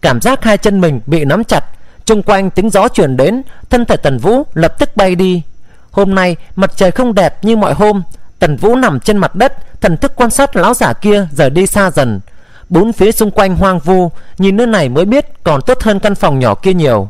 Cảm giác hai chân mình bị nắm chặt Trung quanh tiếng gió chuyển đến, Thân thể Tần Vũ lập tức bay đi. Hôm nay, mặt trời không đẹp như mọi hôm. Tần Vũ nằm trên mặt đất, Thần thức quan sát lão giả kia rời đi xa dần. Bốn phía xung quanh hoang vu, Nhìn nơi này mới biết còn tốt hơn căn phòng nhỏ kia nhiều.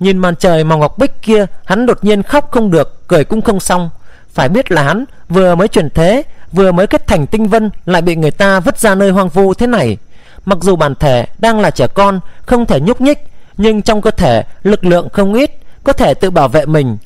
Nhìn màn trời màu ngọc bích kia, Hắn đột nhiên khóc không được, Cười cũng không xong. Phải biết là hắn vừa mới chuyển thế, Vừa mới kết thành tinh vân, Lại bị người ta vứt ra nơi hoang vu thế này. Mặc dù bản thể đang là trẻ con, Không thể nhúc nhích, Nhưng trong cơ thể lực lượng không ít, Có thể tự bảo vệ mình.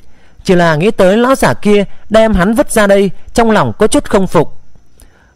Chỉ là nghĩ tới lão giả kia Đem hắn vứt ra đây, Trong lòng có chút không phục.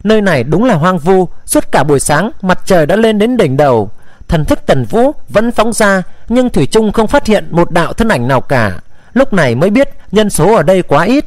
Nơi này đúng là hoang vu, Suốt cả buổi sáng mặt trời đã lên đến đỉnh đầu. Thần thức tần vũ vẫn phóng ra, Nhưng Thủy Trung không phát hiện một đạo thân ảnh nào cả. Lúc này mới biết nhân số ở đây quá ít.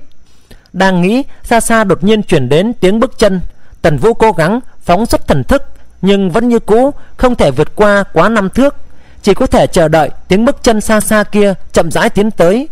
Đang nghĩ, xa xa đột nhiên chuyển đến tiếng bước chân. Tần vũ cố gắng phóng xuất thần thức, Nhưng vẫn như cũ không thể vượt qua quá năm thước. Chỉ có thể chờ đợi tiếng bước chân xa xa kia chậm rãi tiến tới.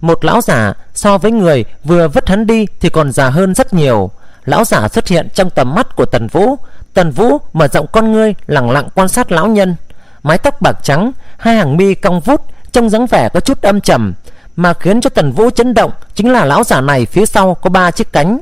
Một lão giả so với người vừa vứt hắn đi thì còn già hơn rất nhiều. Lão giả xuất hiện trong tầm mắt của Tần Vũ. Tần Vũ mở rộng con ngươi lặng lặng quan sát lão nhân. Mái tóc bạc trắng, Hai hàng mi cong vút, Trông dáng vẻ có chút âm trầm. Mà khiến cho Tần Vũ chấn động Chính là lão giả này phía sau có ba chiếc cánh.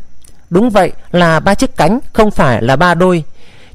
Đúng vậy là ba chiếc cánh, Không phải là ba đôi.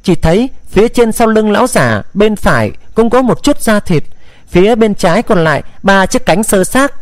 Chỉ thấy phía trên sau lưng lão giả, Bên phải cũng có một chút da thịt. Phía bên trái còn lại ba chiếc cánh sơ xác.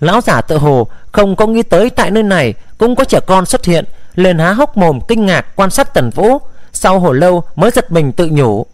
Lão giả tự hồ không có nghĩ tới tại nơi này Cũng có trẻ con xuất hiện lên há hốc mồm kinh ngạc quan sát Tần Vũ. Sau hồi lâu mới giật mình tự nhủ.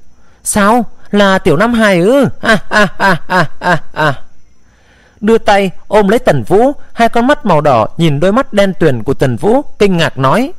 Sao? Là tiểu Nam hài ư? À, à, à, à, à, à. Đưa tay ôm lấy Tần Vũ Hai con mắt màu đỏ nhìn đôi mắt đen tuyền của Tần Vũ Kinh ngạc nói.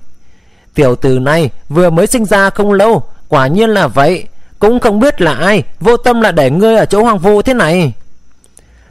Tiểu tử này vừa mới sinh ra không lâu Quả nhiên là vậy. Cũng không biết là ai Vô tâm là để ngươi ở chỗ hoàng vu thế này.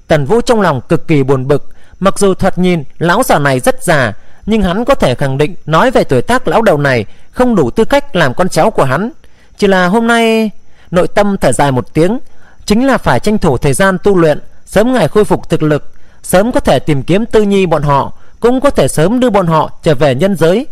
Tần Vũ trong lòng cực kỳ buồn bực Mặc dù thoạt nhìn lão già này rất già nhưng hắn có thể khẳng định nói về tuổi tác lão đầu này không đủ tư cách làm con cháu của hắn. Chỉ là hôm nay nội tâm thở dài một tiếng, chính là phải tranh thủ thời gian tu luyện, sớm ngày khôi phục thực lực, sớm có thể tìm kiếm tư nhi bọn họ, cũng có thể sớm đưa bọn họ trở về nhân giới.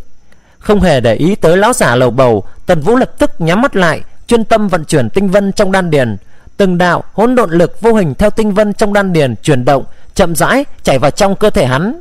Không hề để ý tới lão giả lầu bầu, Tần Vũ lập tức nhắm mắt lại, chuyên tâm vận chuyển tinh vân trong đan điền. Từng đạo hỗn độn lực vô hình theo tinh vân trong đan điền chuyển động, chậm rãi chảy vào trong cơ thể hắn.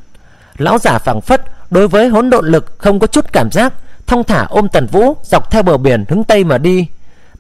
Lão giả phảng phất đối với hỗn độn lực không có chút cảm giác, thong thả ôm tần vũ, dọc theo bờ biển hướng tây mà đi.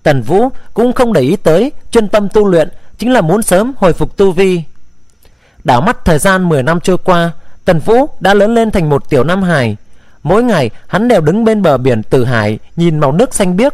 Tần vũ cũng không để ý tới chuyên tâm tu luyện, chính là muốn sớm hồi phục tu vi. Đảo mắt thời gian 10 năm trôi qua, tần vũ đã lớn lên thành một tiểu nam hải. Mỗi ngày, hắn đều đứng bên bờ biển tử hải, nhìn màu nước xanh biếc.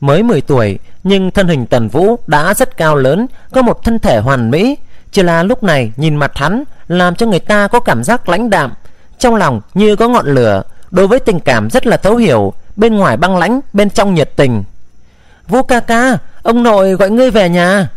Mới 10 tuổi, nhưng thân hình tần vũ đã rất cao lớn, có một thân thể hoàn mỹ. Chỉ là lúc này nhìn mặt hắn, làm cho người ta có cảm giác lãnh đạm trong lòng như có ngọn lửa, Đối với tình cảm rất là thấu hiểu, Bên ngoài băng lãnh, Bên trong nhiệt tình. Vũ ca ca, Ông nội gọi ngươi về nhà.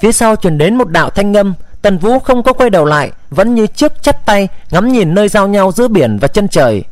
Phía sau truyền đến một đạo thanh âm, Tần Vũ không có quay đầu lại, Vẫn như trước chắp tay, Ngắm nhìn nơi giao nhau giữa biển và chân trời.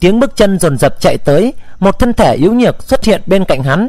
Tiếng bước chân dồn dập chạy tới, Một thân thể yếu nhược xuất hiện bên cạnh hắn.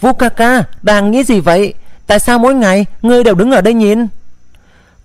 Vũ ca ca, Đang nghĩ gì vậy? Tại sao mỗi ngày ngươi đều đứng ở đây nhìn?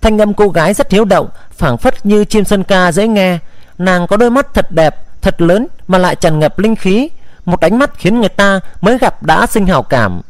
Thanh âm cô gái rất hiếu động, phảng phất như chim sơn ca dễ nghe. Nàng có đôi mắt thật đẹp, thật lớn mà lại tràn ngập linh khí. Một ánh mắt khiến người ta mới gặp đã sinh hào cảm.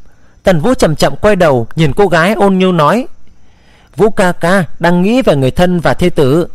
Tần vũ chậm chậm quay đầu, nhìn cô gái ôn nhu nói, vũ ca ca, đang nghĩ về người thân và thê tử.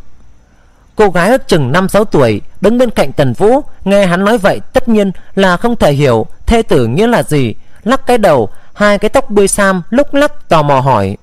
Cô gái ước chừng năm sáu tuổi, đứng bên cạnh tần vũ, nghe hắn nói vậy tất nhiên là không thể hiểu thê tử nghĩa là gì. Lắc cái đầu, hai cái tóc bươi sam lúc lắc tò mò hỏi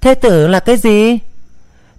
thê tử là cái gì?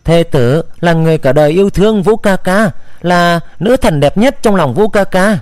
Thê tử là người cả đời yêu thương Vũ ca ca, Là nữ thần đẹp nhất trong lòng Vũ ca ca.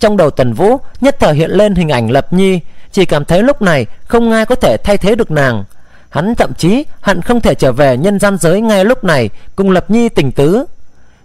Trong đầu Tần Vũ, Nhất thời hiện lên hình ảnh Lập Nhi. Chỉ cảm thấy lúc này không ai có thể thay thế được nàng. Hắn thậm chí hận không thể trở về nhân gian giới ngay lúc này Cùng Lập Nhi tình tứ.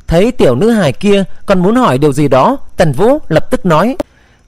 Thấy tiểu nữ hài kia còn muốn hỏi điều gì đó Tần Vũ lập tức nói,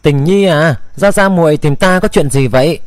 Tình Nhi à Ra ra muội tìm ta có chuyện gì vậy?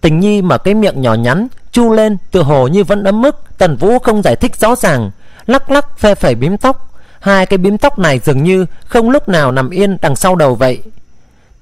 Tình Nhi mở cái miệng nhỏ nhắn chu lên tựa hồ như vẫn ấm mức tần vũ không giải thích rõ ràng. Lắc lắc, phe phẩy bím tóc. Hai cái bím tóc này dường như không lúc nào nằm yên đằng sau đầu vậy.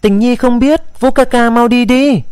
Tình nhi không biết, vũ ca ca mau đi đi.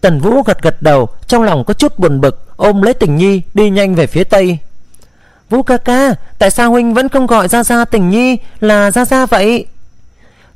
Tần vũ gật gật đầu, trong lòng có chút buồn bực, ôm lấy tình nhi đi nhanh về phía tây. Vũ ca ca, tại sao huynh vẫn không gọi ra ra tình nhi là ra ra vậy?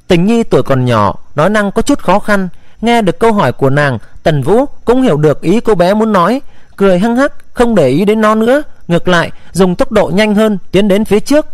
Tình nhi tuổi còn nhỏ, nói năng có chút khó khăn Nghe được câu hỏi của nàng, Tần Vũ cũng hiểu được ý cô bé muốn nói. Cười hăng hắc, không để ý đến nó nữa. Ngược lại, dùng tốc độ nhanh hơn tiến đến phía trước.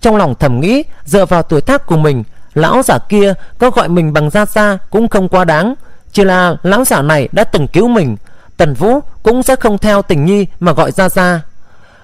Trong lòng thầm nghĩ, Dựa vào tuổi tác của mình, Lão giả kia có gọi mình bằng Gia Gia Cũng không quá đáng. Chỉ là lão giả này đã từng cứu mình. Tần Vũ cũng sẽ không theo tình nhi Mà gọi Gia Gia.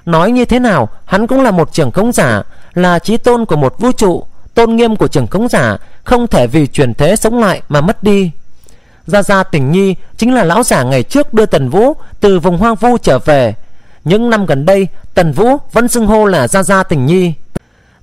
Nói như thế nào, hắn cũng là một trưởng khống giả, Là trí tôn của một vũ trụ. Tôn nghiêm của trưởng khống giả Không thể vì truyền thế sống lại mà mất đi Gia Gia Tình Nhi chính là lão giả ngày trước đưa Tần Vũ từ vùng hoang vu trở về. Những năm gần đây, Tần Vũ vẫn xưng hô là Gia Gia Tình Nhi.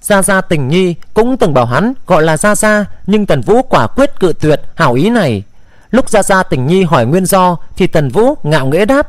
Gia Gia Tình Nhi cũng từng bảo hắn gọi là Gia Gia, nhưng Tần Vũ quả quyết cự tuyệt hảo ý này. Lúc Gia Gia Tình Nhi hỏi nguyên do thì Tần Vũ ngạo nghễ đáp: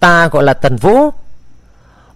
"Ta gọi là Tần Vũ."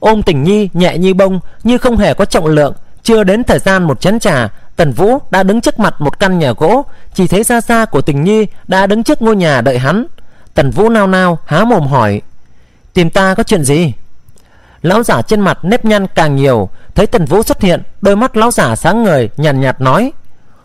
Ôm Tình Nhi nhẹ như bông, như không hề có trọng lượng, chưa đến thời gian một chén trà Tần Vũ đã đứng trước mặt một căn nhà gỗ. Chỉ thấy xa xa của tình nhi đã đứng trước ngôi nhà đợi hắn. Tần Vũ nao nao há mồm hỏi Tìm ta có chuyện gì? Lão giả trên mặt nếp nhăn càng nhiều Thấy Tần Vũ xuất hiện Đôi mắt lão giả sáng ngời nhàn nhạt, nhạt nói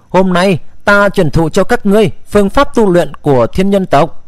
Hôm nay ta truyền thụ cho các ngươi Phương pháp tu luyện của thiên nhân tộc.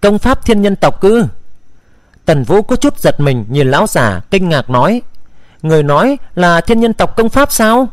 Công pháp thiên nhân tộc ư?" Tần Vũ có chút giật mình Nhìn lão giả kinh ngạc nói Người nói là thiên nhân tộc công pháp sao?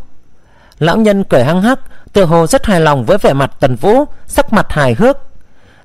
Lão nhân cười hăng hắc, Tựa hồ rất hài lòng với vẻ mặt tần vũ, Sắc mặt hài hước.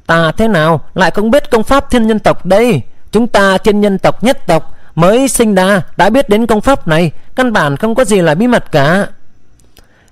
Ta thế nào lại không biết công pháp thiên nhân tộc đây? Chúng ta thiên nhân tộc nhất tộc Mới sinh ra đã biết đến công pháp này, Căn bản không có gì là bí mật cả.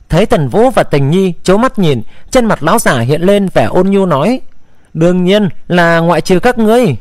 Thấy Tần Vũ và Tình Nhi chố mắt nhìn, Trên mặt lão giả hiện lên vẻ ôn nhu nói, Đương nhiên là ngoại trừ các ngươi.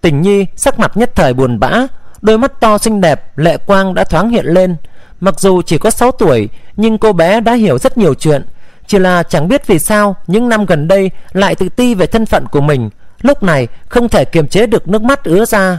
Tình Nhi sắc mặt nhất thời buồn bã Đôi mắt to xinh đẹp, Lệ quang đã thoáng hiện lên. Mặc dù chỉ có 6 tuổi, Nhưng cô bé đã hiểu rất nhiều chuyện. Chỉ là chẳng biết vì sao, Những năm gần đây lại tự ti về thân phận của mình. Lúc này, không thể kiềm chế được nước mắt ứa ra.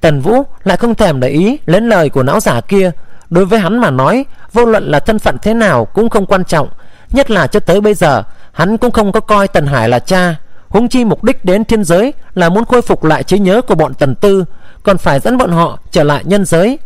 Tần Vũ lại không thèm để ý Lên lời của não giả kia. Đối với hắn mà nói, Vô luận là thân phận thế nào cũng không quan trọng. Nhất là cho tới bây giờ, Hắn cũng không có coi Tần Hải là cha. Huống chi mục đích đến thiên giới Là muốn khôi phục lại trí nhớ của bọn Tần Tư. Còn phải dẫn bọn họ trở lại nhân giới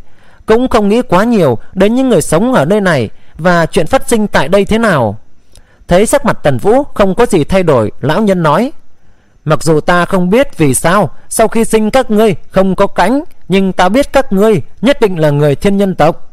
cũng không nghĩ quá nhiều đến những người sống ở nơi này và chuyện phát sinh tại đây thế nào. Thấy sắc mặt Tần Vũ không có gì thay đổi, lão nhân nói: "Mặc dù ta không biết vì sao sau khi sinh các ngươi không có cánh, nhưng ta biết các ngươi nhất định là người thiên nhân tộc."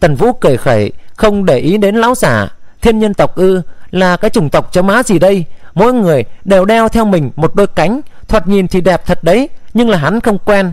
Tần Vũ cười khẩy, không để ý đến lão giả, thiên nhân tộc ư là cái chủng tộc chó má gì đây? Mỗi người đều đeo theo mình một đôi cánh, thoạt nhìn thì đẹp thật đấy, nhưng là hắn không quen.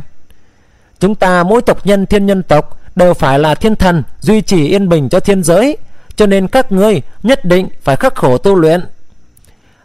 Chúng ta mỗi tộc nhân thiên nhân tộc đều phải là thiên thần duy trì yên bình cho thiên giới, cho nên các ngươi nhất định phải khắc khổ tu luyện.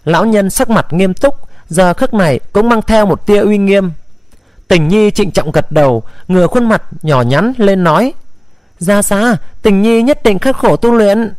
Lão nhân sắc mặt nghiêm túc, giờ khắc này cũng mang theo một tia uy nghiêm. Tình Nhi trịnh trọng gật đầu, ngửa khuôn mặt nhỏ nhắn lên nói: "Ra xa, Tình Nhi nhất định khắc khổ tu luyện."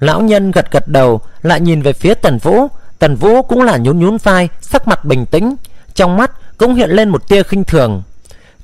Lão nhân gật gật đầu, lại nhìn về phía Tần Vũ, Tần Vũ cũng là nhún nhún vai, sắc mặt bình tĩnh, trong mắt cũng hiện lên một tia khinh thường.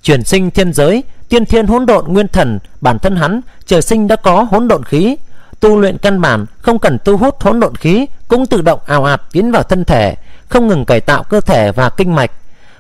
Chuyển sinh thiên giới, tiên thiên hỗn độn nguyên thần, bản thân hắn trời sinh đã có hỗn độn khí, tu luyện căn bản không cần tu hút hỗn độn khí cũng tự động ào ạt tiến vào thân thể, không ngừng cải tạo cơ thể và kinh mạch.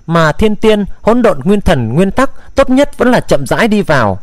Mà thiên tiên hỗn độn nguyên thần nguyên tắc tốt nhất vẫn là chậm rãi đi vào.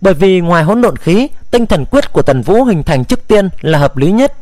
Bởi vì ngoài hỗn độn khí, tinh thần quyết của Tần Vũ hình thành trước tiên là hợp lý nhất.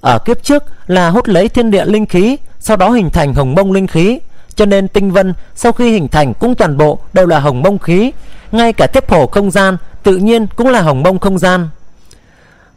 Ở kiếp trước là hút lấy thiên địa linh khí, sau đó hình thành hồng mông linh khí, cho nên tinh vân, sau khi hình thành cũng toàn bộ đều là hồng mông khí. Ngay cả tiếp hồ không gian, tự nhiên cũng là hồng mông không gian.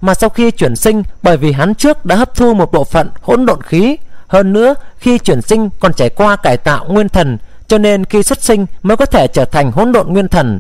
Mà sau khi chuyển sinh, bởi vì hắn trước đã hấp thu một bộ phận hỗn độn khí, hơn nữa khi chuyển sinh còn trải qua cải tạo nguyên thần, cho nên khi xuất sinh mới có thể trở thành hỗn độn nguyên thần.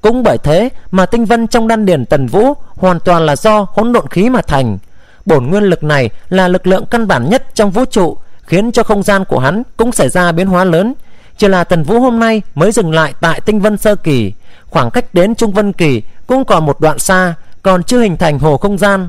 Cũng bởi thế mà tinh vân trong đan điền tần vũ hoàn toàn là do hỗn độn khí mà thành. Bổn nguyên lực này là lực lượng căn bản nhất trong vũ trụ khiến cho không gian của hắn cũng xảy ra biến hóa lớn. Chỉ là Tần Vũ hôm nay mới dừng lại tại Tinh Vân Sơ Kỳ, khoảng cách đến Trung Vân Kỳ cũng còn một đoạn xa, còn chưa hình thành hồ không gian.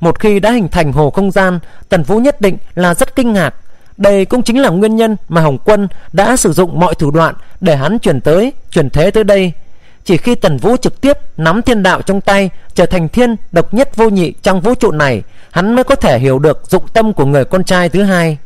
Một khi đã hình thành hồ không gian, Tần Vũ nhất định là rất kinh ngạc. Đây cũng chính là nguyên nhân mà Hồng Quân đã sử dụng mọi thủ đoạn để hắn chuyển tới, chuyển thế tới đây. Chỉ khi Tần Vũ trực tiếp nắm thiên đạo trong tay, trở thành thiên độc nhất vô nhị trong vũ trụ này, hắn mới có thể hiểu được dụng tâm của người con trai thứ hai.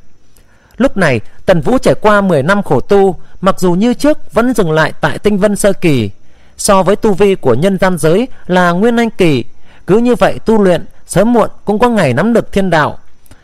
Lúc này, Tần Vũ trải qua 10 năm khổ tu, Mặc dù như trước vẫn dừng lại tại tinh vân sơ kỳ, So với tu vi của nhân gian giới là nguyên anh kỳ. Cứ như vậy tu luyện, Sớm muộn cũng có ngày nắm được thiên đạo.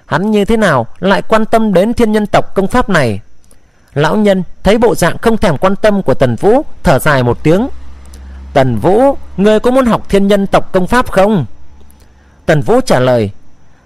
Hắn như thế nào lại quan tâm đến thiên nhân tộc công pháp này? Lão nhân thấy bộ dạng không thèm quan tâm của Tần Vũ, Thở dài một tiếng. Tần Vũ, Ngươi có muốn học thiên nhân tộc công pháp không? Tần Vũ trả lời,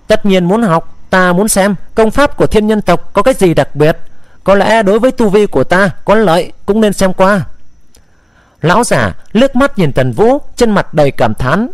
Tất nhiên muốn học Ta muốn xem công pháp của thiên nhân tộc có cái gì đặc biệt. Có lẽ đối với tu vi của ta có lợi, Cũng nên xem qua. Lão giả liếc mắt nhìn Tần Vũ, Trên mặt đầy cảm thán.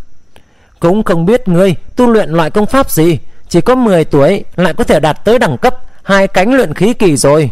Cũng không biết ngươi tu luyện loại công pháp gì, Chỉ có 10 tuổi Lại có thể đạt tới đẳng cấp Hai cánh luyện khí kỳ rồi.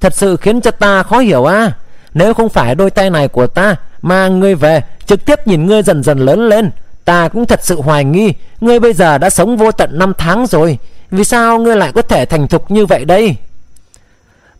Thật sự khiến cho ta khó hiểu à Nếu không phải đôi tay này của ta Mà ngươi về trực tiếp nhìn ngươi dần dần lớn lên, Ta cũng thật sự hoài nghi Ngươi bây giờ đã sống vô tận năm tháng rồi. Vì sao ngươi lại có thể thành thục như vậy đây?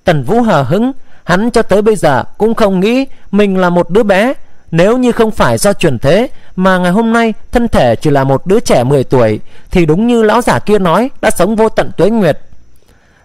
Tần Vũ hờ hứng Hắn cho tới bây giờ cũng không nghĩ Mình là một đứa bé. Nếu như không phải do chuyển thế, Mà ngày hôm nay thân thể chỉ là một đứa trẻ 10 tuổi, Thì đúng như lão giả kia nói, Đã sống vô tận tuế nguyệt.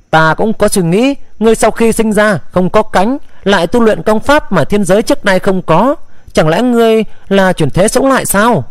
Ta cũng có suy nghĩ, Ngươi sau khi sinh ra không có cánh, Lại tu luyện công pháp mà thiên giới trước nay không có, Chẳng lẽ ngươi là chuyển thế sống lại sao?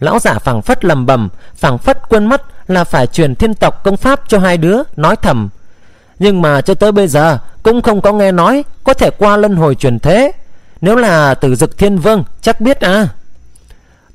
Lão giả phảng phất lầm bầm, phảng phất quên mất là phải truyền thiên tộc công pháp cho hai đứa, Nói thầm Nhưng mà cho tới bây giờ, Cũng không có nghe nói Có thể qua luân hồi truyền thế Nếu là từ dực thiên vương, chắc biết à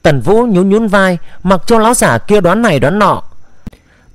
Tần Vũ nhún nhún vai, Mặc cho lão giả kia đoán này đoán nọ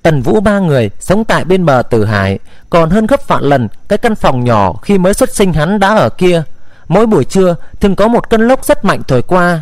Tần Vũ ba người sống tại bên bờ Tử Hải, còn hơn gấp vạn lần cái căn phòng nhỏ khi mới xuất sinh hắn đã ở kia. Mỗi buổi trưa, thường có một cơn lốc rất mạnh thổi qua.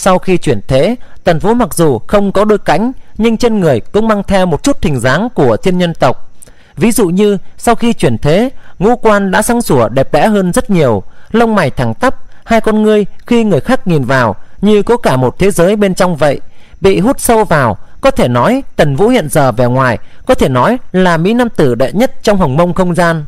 Sau khi chuyển thế, Tần Vũ mặc dù không có đôi cánh nhưng trên người cũng mang theo một chút hình dáng của thiên nhân tộc. Ví dụ như sau khi chuyển thế, ngũ quan đã sáng sủa đẹp đẽ hơn rất nhiều, lông mày thẳng tắp, hai con ngươi khi người khác nhìn vào như có cả một thế giới bên trong vậy, bị hút sâu vào có thể nói Tần Vũ hiện giờ về ngoài Có thể nói là Mỹ Nam Tử đệ nhất trong hồng mông không gian.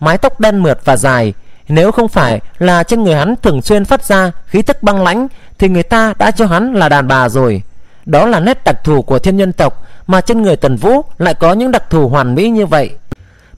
Mái tóc đen mượt và dài nếu không phải là trên người hắn thường xuyên phát ra khí tức băng lãnh Thì người ta đã cho hắn là đàn bà rồi Đó là nét đặc thù của thiên nhân tộc Mà trên người Tần Vũ lại có những đặc thù hoàn mỹ như vậy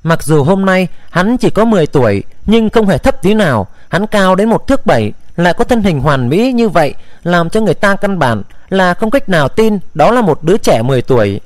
Mặc dù hôm nay hắn chỉ có 10 tuổi Nhưng không hề thấp tí nào Hắn cao đến một thước bảy Lại có thân hình hoàn mỹ như vậy Làm cho người ta căn bản là không cách nào tin đó là một đứa trẻ 10 tuổi.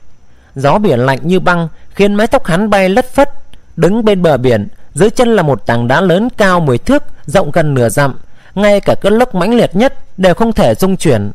Gió biển lạnh như băng khiến mái tóc hắn bay lất phất. Đứng bên bờ biển, dưới chân là một tảng đá lớn cao 10 thước, rộng gần nửa dặm. Ngay cả cơn lốc mãnh liệt nhất đều không thể dung chuyển.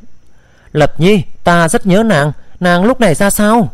Lập Nhi, ta rất nhớ nàng, nàng lúc này ra sao?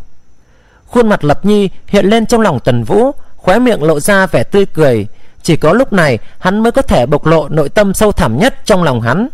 Khuôn mặt Lập Nhi hiện lên trong lòng Tần Vũ, khóe miệng lộ ra vẻ tươi cười. Chỉ có lúc này hắn mới có thể bộc lộ nội tâm sâu thẳm nhất trong lòng hắn.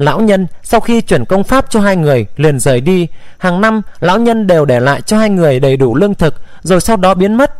Lão nhân sau khi chuyển công pháp cho hai người liền rời đi Hàng năm lão nhân đều để lại cho hai người đầy đủ lương thực Rồi sau đó biến mất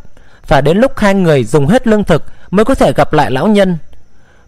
phải đến lúc hai người dùng hết lương thực Mới có thể gặp lại lão nhân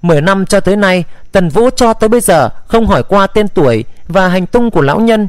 Mười năm cho tới nay, Tần Vũ cho tới bây giờ không hỏi qua tên tuổi Và hành tung của lão nhân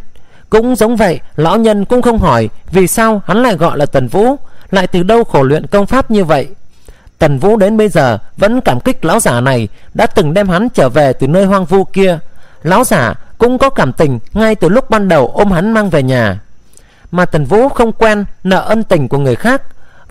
Cũng giống vậy, Lão nhân cũng không hỏi Vì sao hắn lại gọi là Tần Vũ, Lại từ đâu khổ luyện công pháp như vậy Tần Vũ đến bây giờ vẫn cảm kích lão giả này Đã từng đem hắn trở về từ nơi hoang vu kia Lão giả cũng có cảm tình ngay từ lúc ban đầu ôm hắn mang về nhà. Mà Tần Vũ không quen nợ ân tình của người khác.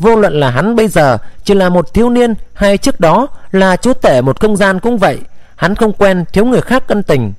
Vô luận là hắn bây giờ chỉ là một thiếu niên hay trước đó là chúa tể một không gian cũng vậy. Hắn không quen thiếu người khác ân tình.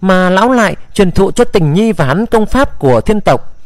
Mà lão lại truyền thụ cho tình nhi và hắn công pháp của thiên tộc.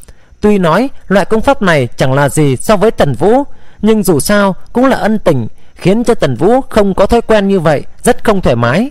Tuy nói loại công pháp này chẳng là gì so với Tần Vũ Nhưng dù sao cũng là ân tình Khiến cho Tần Vũ không có thói quen như vậy Rất không thoải mái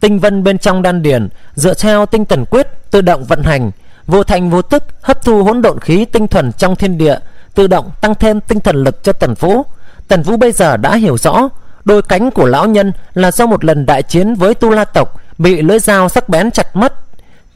Tinh vân bên trong đan điền dựa theo tinh tần quyết tự động vận hành, vô thành vô tức hấp thu hỗn độn khí tinh thuần trong thiên địa, tự động tăng thêm tinh thần lực cho Tần Vũ. Tần Vũ bây giờ đã hiểu rõ, đôi cánh của lão nhân là do một lần đại chiến với Tu La tộc bị lưỡi dao sắc bén chặt mất.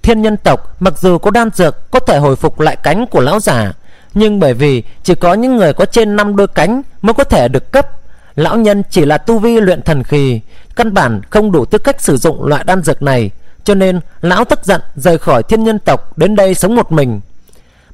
Thiên nhân tộc mặc dù có đan dược có thể hồi phục lại cánh của lão giả, nhưng bởi vì chỉ có những người có trên 5 đôi cánh mới có thể được cấp Lão nhân chỉ là tu vi luyện thần khí Căn bản không đủ tư cách sử dụng loại đan dược này Cho nên lão tức giận rời khỏi thiên nhân tộc Đến đây sống một mình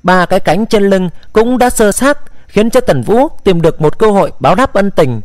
Ba cái cánh trên lưng cũng đã sơ sát Khiến cho Tần Vũ tìm được một cơ hội báo đáp ân tình.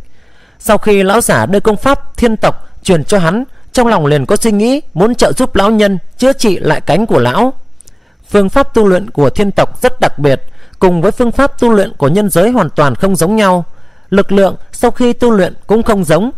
Sau khi lão giả đưa công pháp thiên tộc truyền cho hắn, Trong lòng liền có suy nghĩ muốn trợ giúp lão nhân chữa trị lại cánh của lão. Phương pháp tu luyện của thiên tộc rất đặc biệt, Cùng với phương pháp tu luyện của nhân giới hoàn toàn không giống nhau. Lực lượng sau khi tu luyện cũng không giống.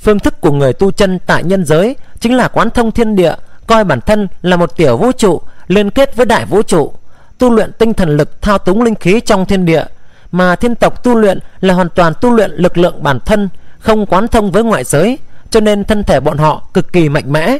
Phương thức của người tu chân tại nhân giới Chính là quán thông thiên địa, Coi bản thân là một tiểu vũ trụ, Liên kết với đại vũ trụ. Tu luyện tinh thần lực thao túng linh khí trong thiên địa Mà thiên tộc tu luyện Là hoàn toàn tu luyện lực lượng bản thân Không quán thông với ngoại giới cho nên thân thể bọn họ cực kỳ mạnh mẽ.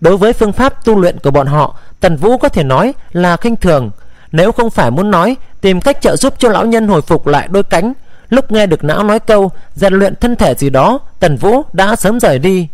Đối với phương pháp tu luyện của bọn họ, Tần Vũ có thể nói là khinh thường. Nếu không phải muốn nói tìm cách trợ giúp cho lão nhân hồi phục lại đôi cánh, lúc nghe được não nói câu rèn luyện thân thể gì đó, Tần Vũ đã sớm rời đi.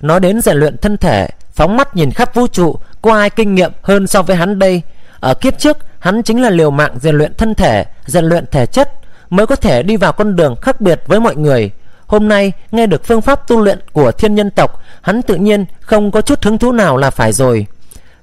Nói đến rèn luyện thân thể, phóng mắt nhìn khắp vũ trụ, có ai kinh nghiệm hơn so với hắn đây? Ở kiếp trước, hắn chính là liều mạng rèn luyện thân thể, rèn luyện thể chất, mới có thể đi vào con đường khác biệt với mọi người. Hôm nay nghe được phương pháp tu luyện của thiên nhân tộc, hắn tự nhiên không có chút hứng thú nào là phải rồi.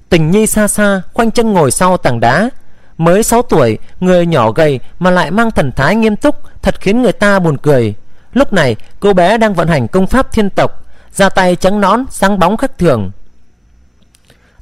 Tình Nhi xa xa, khoanh chân ngồi sau tảng đá. Mới 6 tuổi, người nhỏ gầy mà lại mang thần thái nghiêm túc, thật khiến người ta buồn cười. Lúc này, cô bé đang vận hành công pháp thiên tộc, ra tay trắng nón, sáng bóng khắc thường.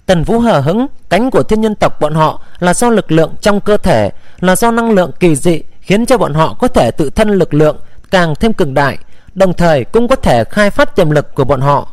Tần Vũ hờ hững, cánh của thiên nhân tộc bọn họ là do lực lượng trong cơ thể, là do năng lượng kỳ dị khiến cho bọn họ có thể tự thân lực lượng càng thêm cường đại, đồng thời cũng có thể khai phát tiềm lực của bọn họ.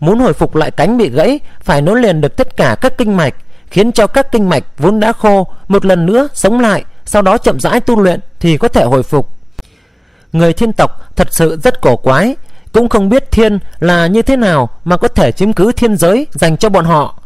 Muốn hồi phục lại cánh bị gãy, phải nối liền được tất cả các kinh mạch, khiến cho các kinh mạch vốn đã khô một lần nữa sống lại, sau đó chậm rãi tu luyện thì có thể hồi phục. Người thiên tộc thật sự rất cổ quái, cũng không biết thiên là như thế nào mà có thể chiếm cứ thiên giới dành cho bọn họ.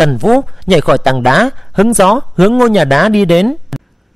Tần Vũ nhảy khỏi tảng đá, hứng gió hướng ngôi nhà đá đi đến.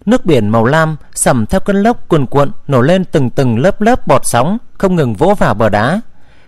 Nước biển màu lam sầm theo cơn lốc cuồn cuộn nổ lên từng từng lớp lớp bọt sóng không ngừng vỗ vào bờ đá.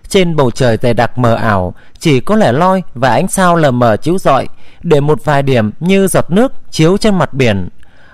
Trên bầu trời dày đặc mờ ảo chỉ có lẻ loi và ánh sao lờ mờ chiếu rọi để một vài điểm như giọt nước chiếu trên mặt biển.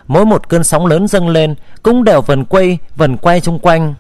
Mỗi một cơn sóng lớn dâng lên cũng đều vần quay vần quay chung quanh.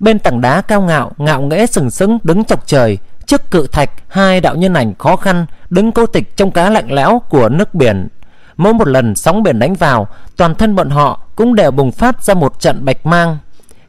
Bên tảng đá cao ngạo ngạo nghễ sừng sững đứng chọc trời trước cự thạch hai đạo nhân ảnh khó khăn đứng cô tịch trong cá lạnh lẽo của nước biển Mỗi một lần sóng biển đánh vào, toàn thân bọn họ cũng đều bùng phát ra một trận bạch mang.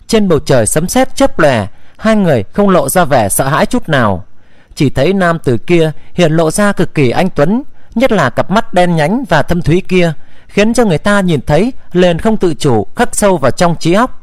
Trên bầu trời sấm sét chớp lòe, hai người không lộ ra vẻ sợ hãi chút nào. Chỉ thấy nam tử kia hiện lộ ra cực kỳ anh tuấn, nhất là cặp mắt đen nhánh và thâm thúy kia, khiến cho người ta nhìn thấy liền không tự chủ khắc sâu vào trong trí óc.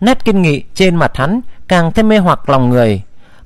Nét kiên nghị trên mặt hắn càng thêm mê hoặc lòng người.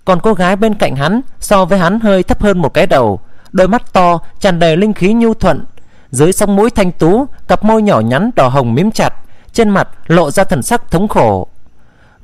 Còn cô gái bên cạnh hắn so với hắn hơi thấp hơn một cái đầu, đôi mắt to tràn đầy linh khí nhu thuận, dưới sông mũi thanh tú cặp môi nhỏ nhắn đỏ hồng mím chặt trên mặt lộ ra thần sắc thống khổ.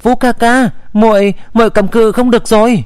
Vũ ca ca muội muội cầm cự không được rồi.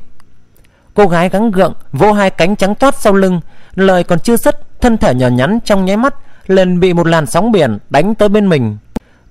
Cô gái gắng gượng vỗ hai cánh trắng toát sau lưng. Lời còn chưa dứt thân thể nhỏ nhắn trong nháy mắt liền bị một làn sóng biển đánh tới bên mình.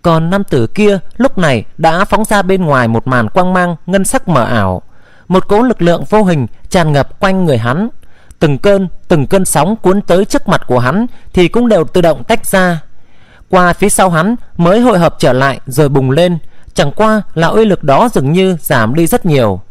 Còn nam tử kia lúc này đã phóng ra bên ngoài một màn quang mang ngân sắc mờ ảo một cỗ lực lượng vô hình tràn ngập quanh người hắn. Từng cơn từng cơn sóng cuốn tới trước mặt của hắn thì cũng đều tự động tách ra. Qua phía sau hắn mới hội hợp trở lại rồi bùng lên. Chẳng qua là uy lực đó dường như giảm đi rất nhiều.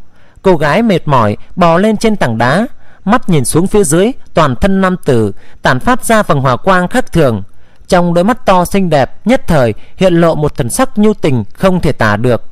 Cô gái mệt mỏi bò lên trên tảng đá, mắt nhìn xuống phía dưới toàn thân nam tử, tản phát ra vầng hòa quang khác thường. Trong đôi mắt to xinh đẹp nhất thời hiện lộ một thần sắc nhu tình không thể tả được.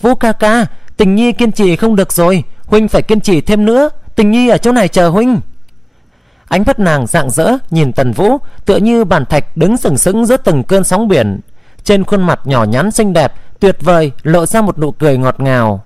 Vũ ca ca tình nhi kiên trì không được rồi, huynh phải kiên trì thêm nữa. Tình nhi ở chỗ này chờ huynh. Ánh mắt nàng rạng rỡ, nhìn Tần Vũ, Tựa như bàn thạch đứng sừng sững giữa từng cơn sóng biển. Trên khuôn mặt nhỏ nhắn xinh đẹp, Tuyệt vời, lộ ra một nụ cười ngọt ngào.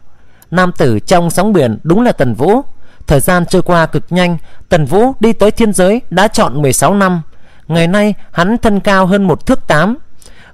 Nam tử trong sóng biển đúng là Tần Vũ. Thời gian trôi qua cực nhanh, Tần Vũ đi tới thiên giới đã chọn 16 năm. Ngày nay, hắn thân cao hơn một thước tám.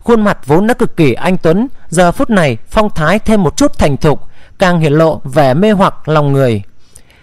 Khuôn mặt vốn đã cực kỳ anh Tuấn, Giờ phút này phong thái thêm một chút thành thục. Càng hiện lộ vẻ mê hoặc lòng người.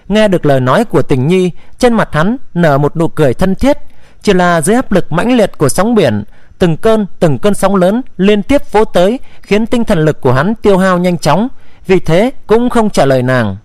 Nghe được lời nói của tình nhi, Trên mặt hắn nở một nụ cười thân thiết, Chỉ là dưới áp lực mãnh liệt của sóng biển, Từng cơn từng cơn sóng lớn liên tiếp vỗ tới, Khiến tinh thần lực của hắn tiêu hao nhanh chóng, Vì thế cũng không trả lời nàng.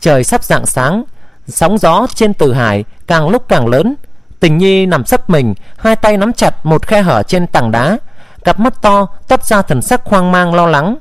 Trời sắp rạng sáng, Sóng gió trên tử hải càng lúc càng lớn. Tình nhi nằm sấp mình, Hai tay nắm chặt một khe hở trên tảng đá, Cặp mắt to toát ra thần sắc hoang mang lo lắng.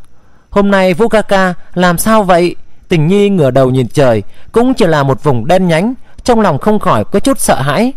Hôm nay Vũ ca ca làm sao vậy? Tình Nhi ngửa đầu nhìn trời, Cũng chỉ là một vùng đen nhánh, Trong lòng không khỏi có chút sợ hãi.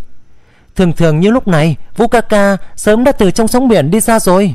Thường thường như lúc này Vũ ca ca sớm đã từ trong sóng biển đi ra rồi.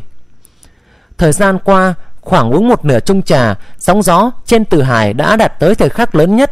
Thời gian qua, Khoảng uống một nửa chung trà, Sóng gió trên tử hải đã đạt tới thời khắc lớn nhất.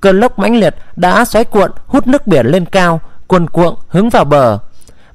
Cơn lốc mãnh liệt đã xoáy cuộn, Hút nước biển lên cao, Cuồn cuộn hướng vào bờ.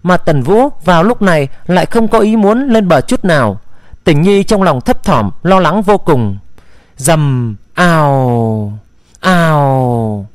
Mà Tần Vũ vào lúc này Lại không có ý muốn lên bờ chút nào. Tình Nhi trong lòng thấp thỏm, Lo lắng vô cùng. Dầm Ào Ào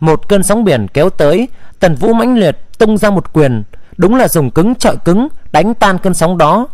Một cơn sóng biển kéo tới, Tần Vũ mãnh liệt tung ra một quyền, Đúng là dùng cứng trợ cứng Đánh tan cơn sóng đó.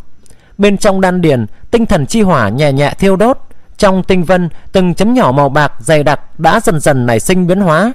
Bên trong đan điền, Tinh thần chi hỏa nhẹ nhẹ thiêu đốt, Trong tinh vân, Từng chấm nhỏ màu bạc dày đặc Đã dần dần nảy sinh biến hóa.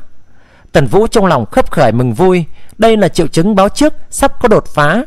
Tần Vũ trong lòng khấp khởi mừng vui, Đây là triệu chứng báo trước Sắp có đột phá.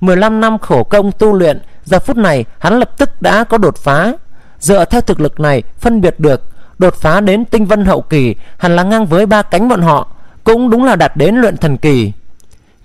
15 năm khổ công tu luyện Giờ phút này, hắn lập tức đã có đột phá. Dựa theo thực lực này, phân biệt được Đột phá đến tinh vân hậu kỳ, Hẳn là ngang với ba cánh bọn họ, Cũng đúng là đạt đến luyện thần kỳ.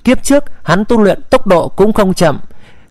Kiếp trước, hắn tu luyện tốc độ cũng không chậm.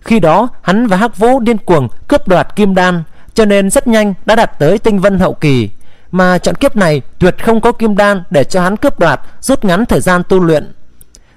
Khi đó, hắn và Hắc Vũ điên cuồng cướp đoạt kim đan, Cho nên rất nhanh đã đạt tới tinh vân hậu kỳ. Mà chọn kiếp này, tuyệt không có kim đan Để cho hắn cướp đoạt, rút ngắn thời gian tu luyện.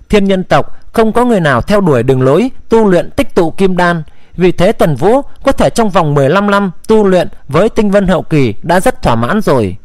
Thiên nhân tộc, không có người nào theo đuổi đường lối tu luyện tích tụ kim đan vì thế Tần Vũ có thể trong vòng 15 năm tu luyện với tinh vân hậu kỳ đã rất thỏa mãn rồi.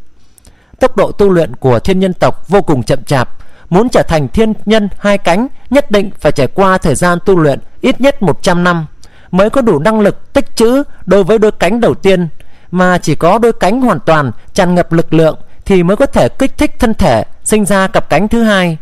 Tốc độ tu luyện của thiên nhân tộc vô cùng chậm chạp. Muốn trở thành thiên nhân hai cánh nhất định phải trải qua thời gian tu luyện ít nhất 100 năm mới có đủ năng lực tích trữ đối với đôi cánh đầu tiên mà chỉ có đôi cánh hoàn toàn tràn ngập lực lượng thì mới có thể kích thích thân thể sinh ra cặp cánh thứ hai.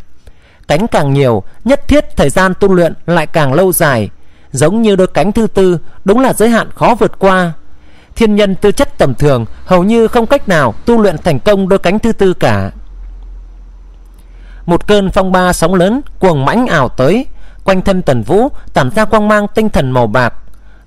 Cánh càng nhiều, nhất thiết thời gian tu luyện lại càng lâu dài giống như đôi cánh thứ tư, đúng là giới hạn khó vượt qua. Thiên nhân tư chất tầm thường hầu như không cách nào tu luyện thành công đôi cánh thứ tư cả. Một cơn phong ba sóng lớn, cuồng mãnh ảo tới, quanh thân tần vũ tản ra quang mang tinh thần màu bạc.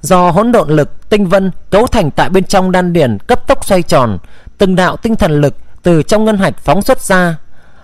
Do hỗn độn lực, tinh vân cấu thành tại bên trong đan điền cấp tốc xoay tròn, từng đạo tinh thần lực từ trong ngân hạch phóng xuất ra.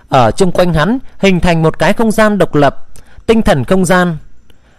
Ở chung quanh hắn hình thành một cái không gian độc lập, tinh thần không gian.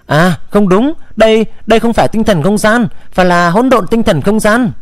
À không đúng. Đây đây không phải tinh thần không gian, Phải là hỗn độn tinh thần không gian.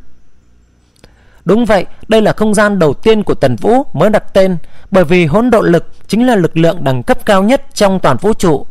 Đúng vậy, Đây là không gian đầu tiên của Tần Vũ mới đặt tên, Bởi vì hỗn độn lực Chính là lực lượng đẳng cấp cao nhất trong toàn vũ trụ.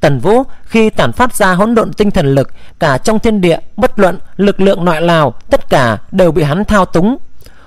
Tần Vũ khi tản phát ra hỗn độn tinh thần lực, Cả trong thiên địa, Bất luận lực lượng nội lào, Tất cả đều bị hắn thao túng.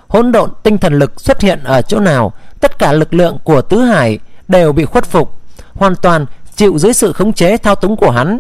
Hỗn độn tinh thần lực xuất hiện ở chỗ nào, Tất cả lực lượng của Tứ Hải Đều bị khuất phục, Hoàn toàn chịu dưới sự khống chế thao túng của hắn.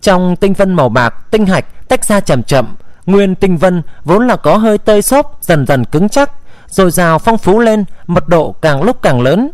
Trong tinh vân màu bạc, tinh hạch tách ra chậm chậm, nguyên tinh vân vốn là có hơi tơi xốp dần dần cứng chắc, rồi rào phong phú lên, mật độ càng lúc càng lớn.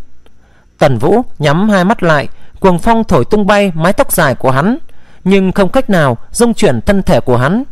Tần Vũ nhắm hai mắt lại, cuồng phong thổi tung bay mái tóc dài của hắn, nhưng không cách nào dung chuyển thân thể của hắn.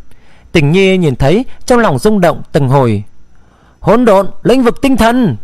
Tình Nhi nhìn thấy trong lòng rung động từng hồi. Hỗn độn, lĩnh vực tinh thần.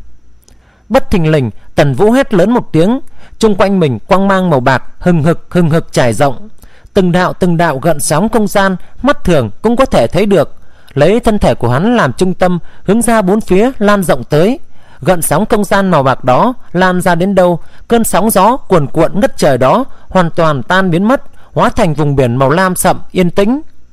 Bất thình lình, Tần Vũ hét lớn một tiếng, chung quanh mình quang mang màu bạc, hừng hực hừng hực trải rộng. Từng đạo từng đạo gợn sóng không gian, Mắt thường cũng có thể thấy được. Lấy thân thể của hắn làm trung tâm, Hướng ra bốn phía lan rộng tới. Gợn sóng không gian màu bạc đó Lan ra đến đâu, Cơn sóng gió cuồn cuộn ngất trời đó Hoàn toàn tan biến mất, Hóa thành vùng biển màu lam sậm, yên tĩnh.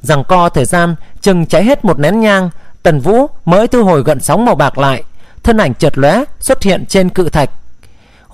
Rằng co thời gian, Chừng cháy hết một nén nhang, Tần Vũ mới thu hồi gợn sóng màu bạc lại. Thân ảnh chợt lóe, xuất hiện trên cự thạch.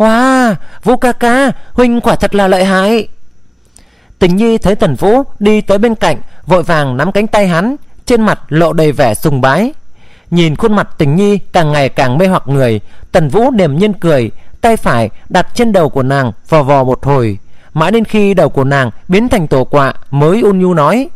Wow, Vũ ca ca, huynh quả thật là lợi hại. Tình Nhi thấy Tần Vũ đi tới bên cạnh, vội vàng nắm cánh tay hắn, trên mặt lộ đầy vẻ sùng bái. Nhìn khuôn mặt Tình Nhi càng ngày càng mê hoặc người, Tần Vũ niềm nhiên cười, tay phải đặt trên đầu của nàng vò vò một hồi, mãi đến khi đầu của nàng biến thành tổ quạ mới ôn nhu nói: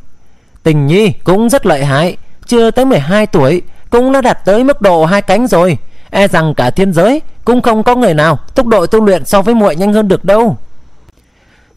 "Tình Nhi cũng rất lợi hại, chưa tới 12 tuổi cũng đã đạt tới mức độ hai cánh rồi." E rằng cả thiên giới cũng không có người nào tốc độ tu luyện so với muội nhanh hơn được đâu.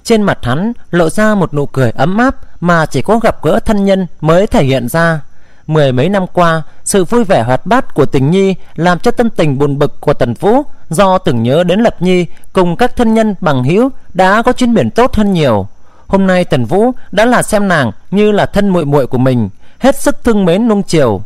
Trên mặt hắn lộ ra một nụ cười ấm áp mà chỉ có gặp gỡ thân nhân mới thể hiện ra. Mười mấy năm qua, sự vui vẻ hoạt bát của tình nhi làm cho tâm tình buồn bực của Tần Vũ do từng nhớ đến Lập Nhi cùng các thân nhân bằng hữu đã có chuyến biển tốt hơn nhiều. Hôm nay Tần Vũ đã là xem nàng như là thân muội muội của mình, hết sức thương mến nung chiều.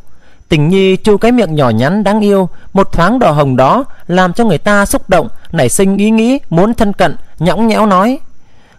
Tình Nhi chu cái miệng nhỏ nhắn đáng yêu, một thoáng đỏ hồng đó làm cho người ta xúc động, nảy sinh ý nghĩ muốn thân cận, nhõng nhẽo nói: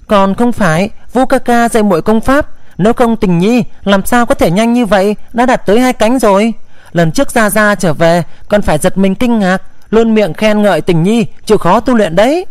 "Còn không phải, Vu ca ca dạy muội công pháp, nếu không Tình Nhi làm sao có thể nhanh như vậy, đã đạt tới hai cánh rồi." Lần trước ra ra trở về còn phải giật mình kinh ngạc, luôn miệng khen ngợi Tình Nhi chịu khó tu luyện đấy.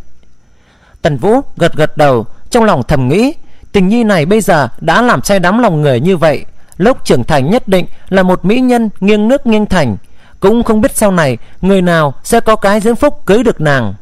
Tần Vũ gật gật đầu, trong lòng thầm nghĩ, Tình Nhi này bây giờ đã làm say đắm lòng người như vậy, lúc trưởng thành nhất định là một mỹ nhân nghiêng nước nghiêng thành. Cũng không biết sau này người nào sẽ có cái dưỡng phúc cưới được nàng.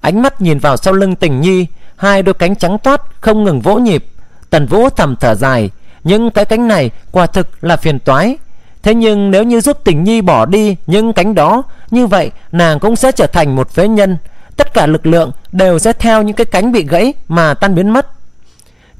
Ánh mắt nhìn vào sau lưng tình nhi, hai đôi cánh trắng toát không ngừng vỗ nhịp. Tần vũ thầm thở dài, những cái cánh này quả thực là phiền toái. Thế nhưng nếu như giúp tình nhi bỏ đi những cánh đó, như vậy nàng cũng sẽ trở thành một phế nhân. Tất cả lực lượng đều sẽ theo những cái cánh bị gãy mà tan biến mất.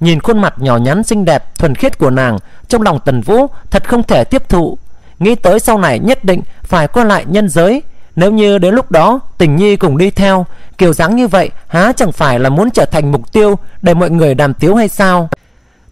Nhìn khuôn mặt nhỏ nhắn xinh đẹp, thuần khiết của nàng, Trong lòng Tần Vũ thật không thể tiếp thụ. Nghĩ tới sau này nhất định phải qua lại nhân giới. Nếu như đến lúc đó, tình nhi cùng đi theo, Kiểu dáng như vậy há chẳng phải là muốn trở thành mục tiêu Để mọi người đàm tiếu hay sao?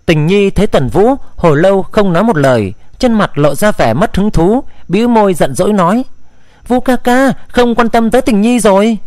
Tình nhi thấy Tần Vũ hồi lâu không nói một lời, Trên mặt lộ ra vẻ mất hứng thú, bĩu môi giận dỗi nói Vũ ca ca, không quan tâm tới tình nhi rồi.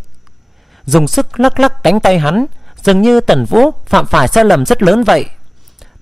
Dùng sức lắc lắc cánh tay hắn Dường như Tần Vũ phạm phải sai lầm rất lớn vậy.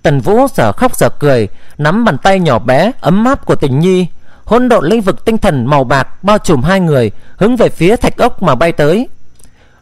Tần Vũ giờ khóc giờ cười, Nắm bàn tay nhỏ bé, ấm áp của tình nhi, Hỗn độn lĩnh vực tinh thần màu bạc Bao trùm hai người, Hướng về phía thạch ốc mà bay tới.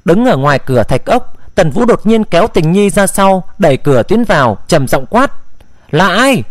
Đứng ở ngoài cửa thạch ốc, Tần Vũ đột nhiên kéo tình nhi ra sau, Đẩy cửa tiến vào, trầm giọng quát, Là ai?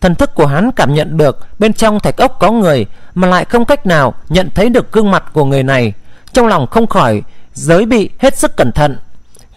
Thần thức của hắn cảm nhận được Bên trong thạch ốc có người, Mà lại không cách nào nhận thấy được gương mặt của người này. Trong lòng không khỏi Giới bị hết sức cẩn thận.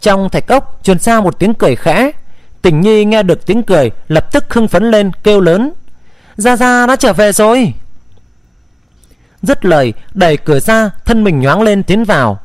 Trong thạch ốc truyền ra một tiếng cười khẽ. Tình Nhi nghe được tiếng cười Lập tức hưng phấn lên kêu lớn. Gia Gia đã trở về rồi. Dứt lời đẩy cửa ra Thân mình nhoáng lên tiến vào.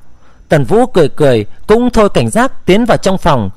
Tần Vũ cười cười Cũng thôi cảnh giác tiến vào trong phòng.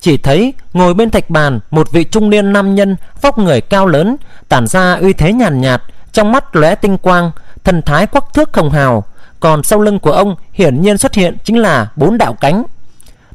Chỉ thấy ngồi bên thạch bàn Một vị trung niên nam nhân Vóc người cao lớn Tản ra uy thế nhàn nhạt, nhạt Trong mắt lóe tinh quang Thần thái quắc thước hồng hào. Còn sau lưng của ông hiển nhiên xuất hiện Chính là bốn đạo cánh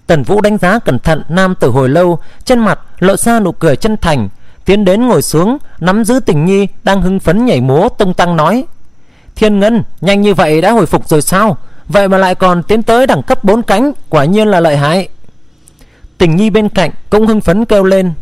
Tần Vũ đánh giá cẩn thận nam tử hồi lâu, trên mặt lộ ra nụ cười chân thành, tiến đến ngồi xuống, nắm giữ Tình Nhi đang hưng phấn nhảy múa tung tăng nói: "Thiên Ngân, nhanh như vậy đã hồi phục rồi sao? Vậy mà lại còn tiến tới đẳng cấp bốn cánh, quả nhiên là lợi hại." Tình Nhi bên cạnh cũng hưng phấn kêu lên: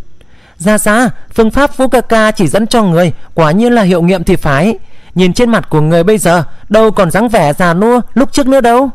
"Ra ra, phương pháp Vũ ca ca chỉ dẫn cho người, quả nhiên là hiệu nghiệm thì phải." Nhìn trên mặt của người bây giờ Đâu còn dáng vẻ già nua lúc trước nữa đâu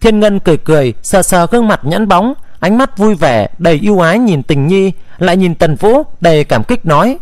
Thiên Ngân cười cười, sờ sờ gương mặt nhẵn bóng, ánh mắt vui vẻ, đầy yêu ái nhìn Tình Nhi, lại nhìn Tần Vũ, đầy cảm kích nói: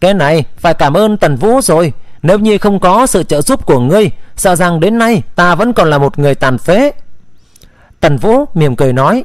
"Cái này phải cảm ơn Tần Vũ rồi, nếu như không có sự trợ giúp của ngươi, sợ rằng đến nay ta vẫn còn là một người tàn phế." Tần Vũ mỉm cười nói: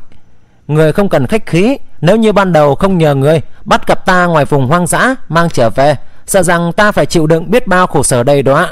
"Người không cần khách khí, nếu như ban đầu không nhờ người bắt gặp ta ngoài vùng hoang dã mang trở về, sợ rằng ta phải chịu đựng biết bao khổ sở đây đó."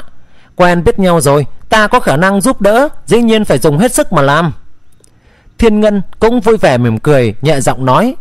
Quen biết nhau rồi, Ta có khả năng giúp đỡ, Dĩ nhiên phải dùng hết sức mà làm. Thiên Ngân cũng vui vẻ mỉm cười, Nhẹ giọng nói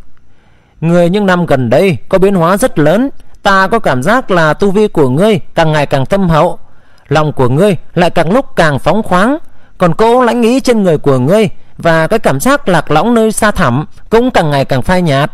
Người những năm gần đây có biến hóa rất lớn. Ta có cảm giác là tu vi của ngươi Càng ngày càng thâm hậu. Lòng của ngươi lại càng lúc càng phóng khoáng. Còn cỗ lãnh ý trên người của ngươi Và cái cảm giác lạc lõng nơi xa thẳm Cũng càng ngày càng phai nhạt.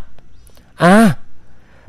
À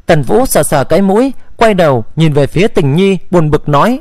Tần Vũ sờ sờ cái mũi, Quay đầu nhìn về phía tình nhi, buồn bực nói,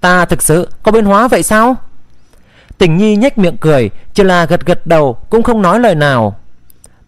Ta thực sự có biến hóa vậy sao? Tình nhi nhếch miệng cười, Chỉ là gật gật đầu, cũng không nói lời nào.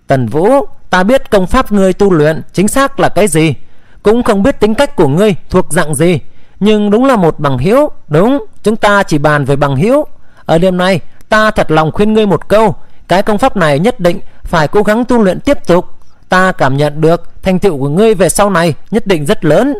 Tần Vũ, Ta biết công pháp ngươi tu luyện Chính xác là cái gì, Cũng không biết tính cách của ngươi thuộc dạng gì, Nhưng đúng là một bằng hữu, Đúng, chúng ta chỉ bàn về bằng hữu. Ở đêm nay, ta thật lòng khuyên ngươi một câu, Cái công pháp này nhất định Phải cố gắng tu luyện tiếp tục. Ta cảm nhận được thành tựu của ngươi về sau này Nhất định rất lớn.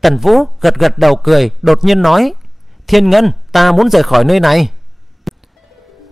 Tần Vũ gật gật đầu cười, Đột nhiên nói, Thiên Ngân, ta muốn rời khỏi nơi này.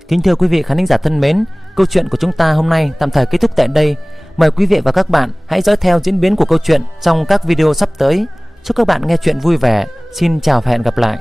Kính thưa quý vị khán giả thân mến, Câu chuyện của chúng ta hôm nay tạm thời kết thúc tại đây. Mời quý vị và các bạn hãy dõi theo diễn biến của câu chuyện Trong các video sắp tới. Chúc các bạn nghe chuyện vui vẻ. Xin chào và hẹn gặp lại.